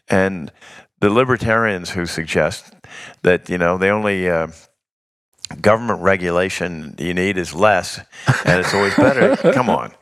And the libertarians who suggest that you know the only uh, government regulation you need is less, and it's always better. Come on,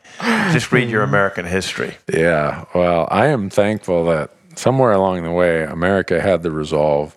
just read your American history. Yeah, well, I am thankful that somewhere along the way, America had the resolve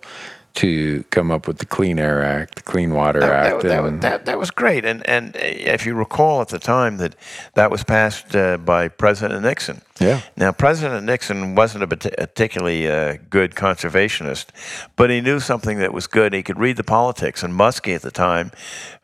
to come up with the Clean Air Act, the Clean Water that, Act. That, that, that, that, was great. And, and if you recall at the time that that was passed uh, by President Nixon. Yeah. Now, President Nixon wasn't a particularly uh, good conservationist, but he knew something that was good. He could read the politics. And Muskie at the time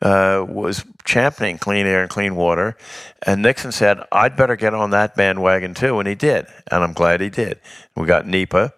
uh, was championing clean air and clean water. And Nixon said, I'd better get on that bandwagon too. And he did. And I'm glad he did. We got NEPA.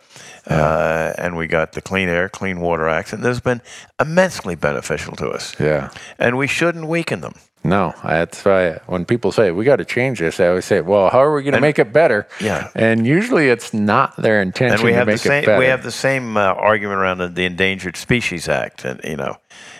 Uh, and we got the Clean Air, Clean Water Act, and those have been immensely beneficial to us. Yeah. And we shouldn't weaken them. No, that's why when people say we got to change this, I always say, "Well, how are we going to make it better?" Yeah, and usually it's not their intention and we have to make the same, it better. We have the same uh, argument around the, the, Endangered Species Act, and you know,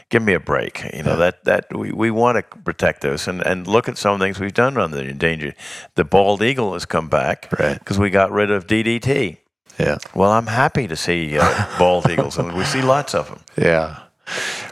give me a break. You know that that we, we want to protect those, and, and look at some things we've done on the endangered. The bald eagle has come back because right. we got rid of DDT. Yeah. Well, I'm happy to see uh, bald eagles, and we see lots of them. Yeah.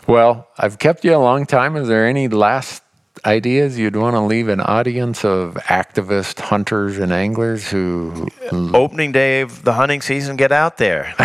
Well, I've kept you a long time. Is there any last ideas you'd want to leave an audience of activists, hunters, and anglers who. Opening day of the hunting season, get out there.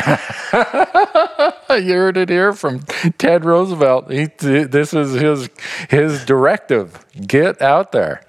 you heard it here from Ted Roosevelt. He, this is his his directive. Get out there.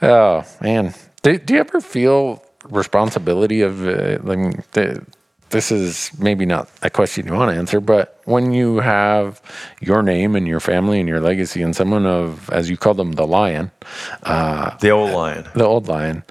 Oh man, do, do you ever feel responsibility of uh, like the, this is maybe not a question you want to answer, but when you have your name and your family and your legacy and someone of, as you call them, the lion, uh, the old lion, the old lion,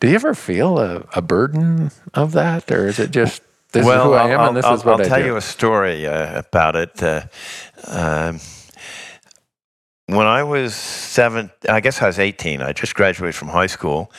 do you ever feel a, a burden of that, or is it just this well, is who I am I'll, and this I'll, is what I'll I tell do? you a story uh, about it. Uh, um, when I was seven, I guess I was 18. I just graduated from high school,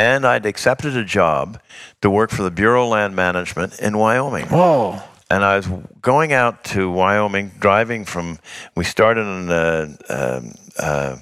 and I'd accepted a job to work for the Bureau of Land Management in Wyoming. Whoa. And I was going out to Wyoming, driving from, we started in uh, um, uh,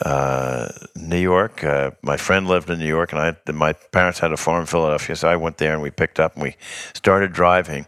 uh, New York. Uh, my friend lived in New York, and I, my parents had a farm in Philadelphia, so I went there and we picked up and we started driving.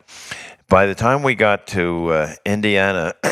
By the time we got to uh, Indiana,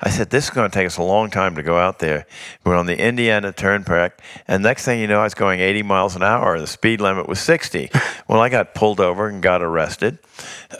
I said, This is going to take us a long time to go out there. We're on the Indiana Turnpike, and next thing you know, I was going 80 miles an hour. The speed limit was 60. well, I got pulled over and got arrested.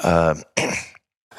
Um,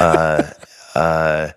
uh, uh,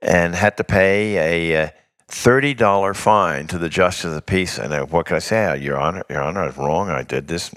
and had to pay a uh, $30 fine to the justice of the peace. And uh, what can I say? Your Honor, Your Honor, I was wrong. I did this.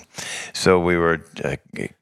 So we were, uh,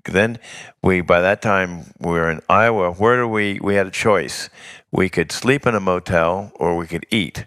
then we, by that time, we were in Iowa. Where do we, we had a choice. We could sleep in a motel or we could eat.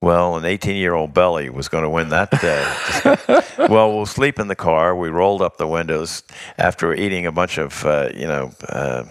Well, an 18 year old belly was going to win that day. well, we'll sleep in the car. We rolled up the windows after eating a bunch of, uh, you know, uh,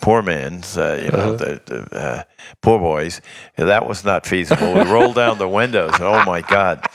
poor man's, uh, you know, the, the uh, poor boys. That was not feasible. We rolled down the windows. Oh my God.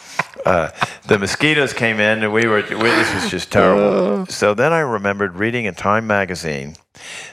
Uh, the mosquitoes came in, and we were. We, this was just terrible. So then I remembered reading in Time magazine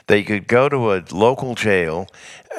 that you could go to a local jail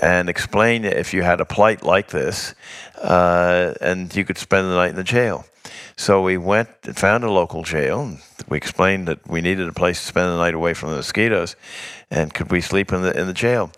and explain if you had a plight like this, uh, and you could spend the night in the jail. So we went and found a local jail. We explained that we needed a place to spend the night away from the mosquitoes, and could we sleep in the in the jail?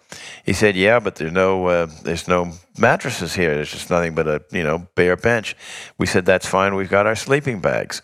He said, "Yeah, but there's no uh, there's no mattresses here. There's just nothing but a you know bare bench." We said, "That's fine. We've got our sleeping bags."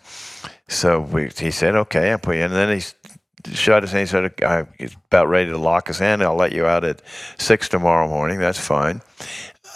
So we, he said, "Okay, I'll put you in." And then he shut us and he said, "I'm about ready to lock us in. I'll let you out at six tomorrow morning. That's fine."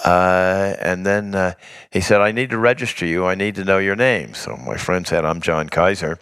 Uh, and then uh, he said, I need to register you. I need to know your name. So my friend said, I'm John Kaiser.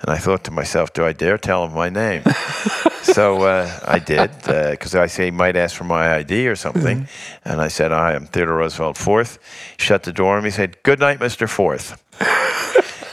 And I thought to myself, do I dare tell him my name? so uh, I did, because I say he might ask for my ID or something. And I said, I am Theodore Roosevelt Fourth. Shut the door on me. He said, Good night, Mr. Fourth.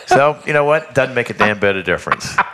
so, you know what? Doesn't make a damn bit of difference.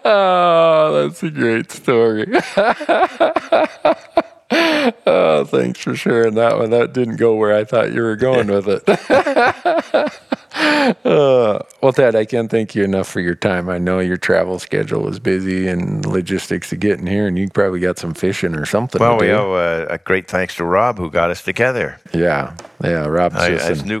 Oh, that's a great story. oh, thanks for sharing that one. That didn't go where I thought you were going with it. uh, well, Ted, I can't thank you enough for your time. I know your travel schedule was busy and logistics of getting here, and you probably got some fishing or something. Well, to we do. owe uh, a great thanks to Rob who got us together. Yeah, yeah, Rob I, his new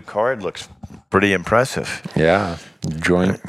card looks pretty impressive. yeah, joint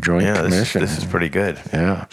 joint Yeah, this, commission. this is pretty good. Yeah.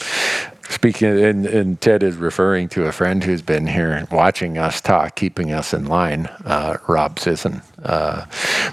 Speaking, and, and Ted is referring to a friend who's been here watching us talk, keeping us in line, uh, Rob Sisson. Uh,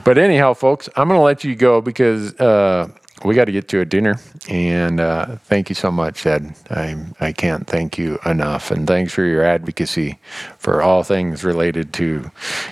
but anyhow, folks, I'm going to let you go because uh, we got to get to a dinner. And uh, thank you so much, Ted. I, I can't thank you enough. And thanks for your advocacy for all things related to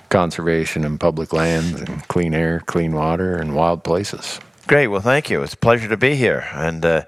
conservation and public lands and clean air, clean water, and wild places. Great. Well, thank you. It's a pleasure to be here. And uh,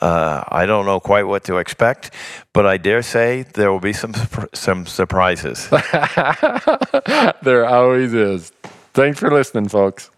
uh, I don't know quite what to expect, but I dare say there will be some some surprises. there always is. Thanks for listening, folks.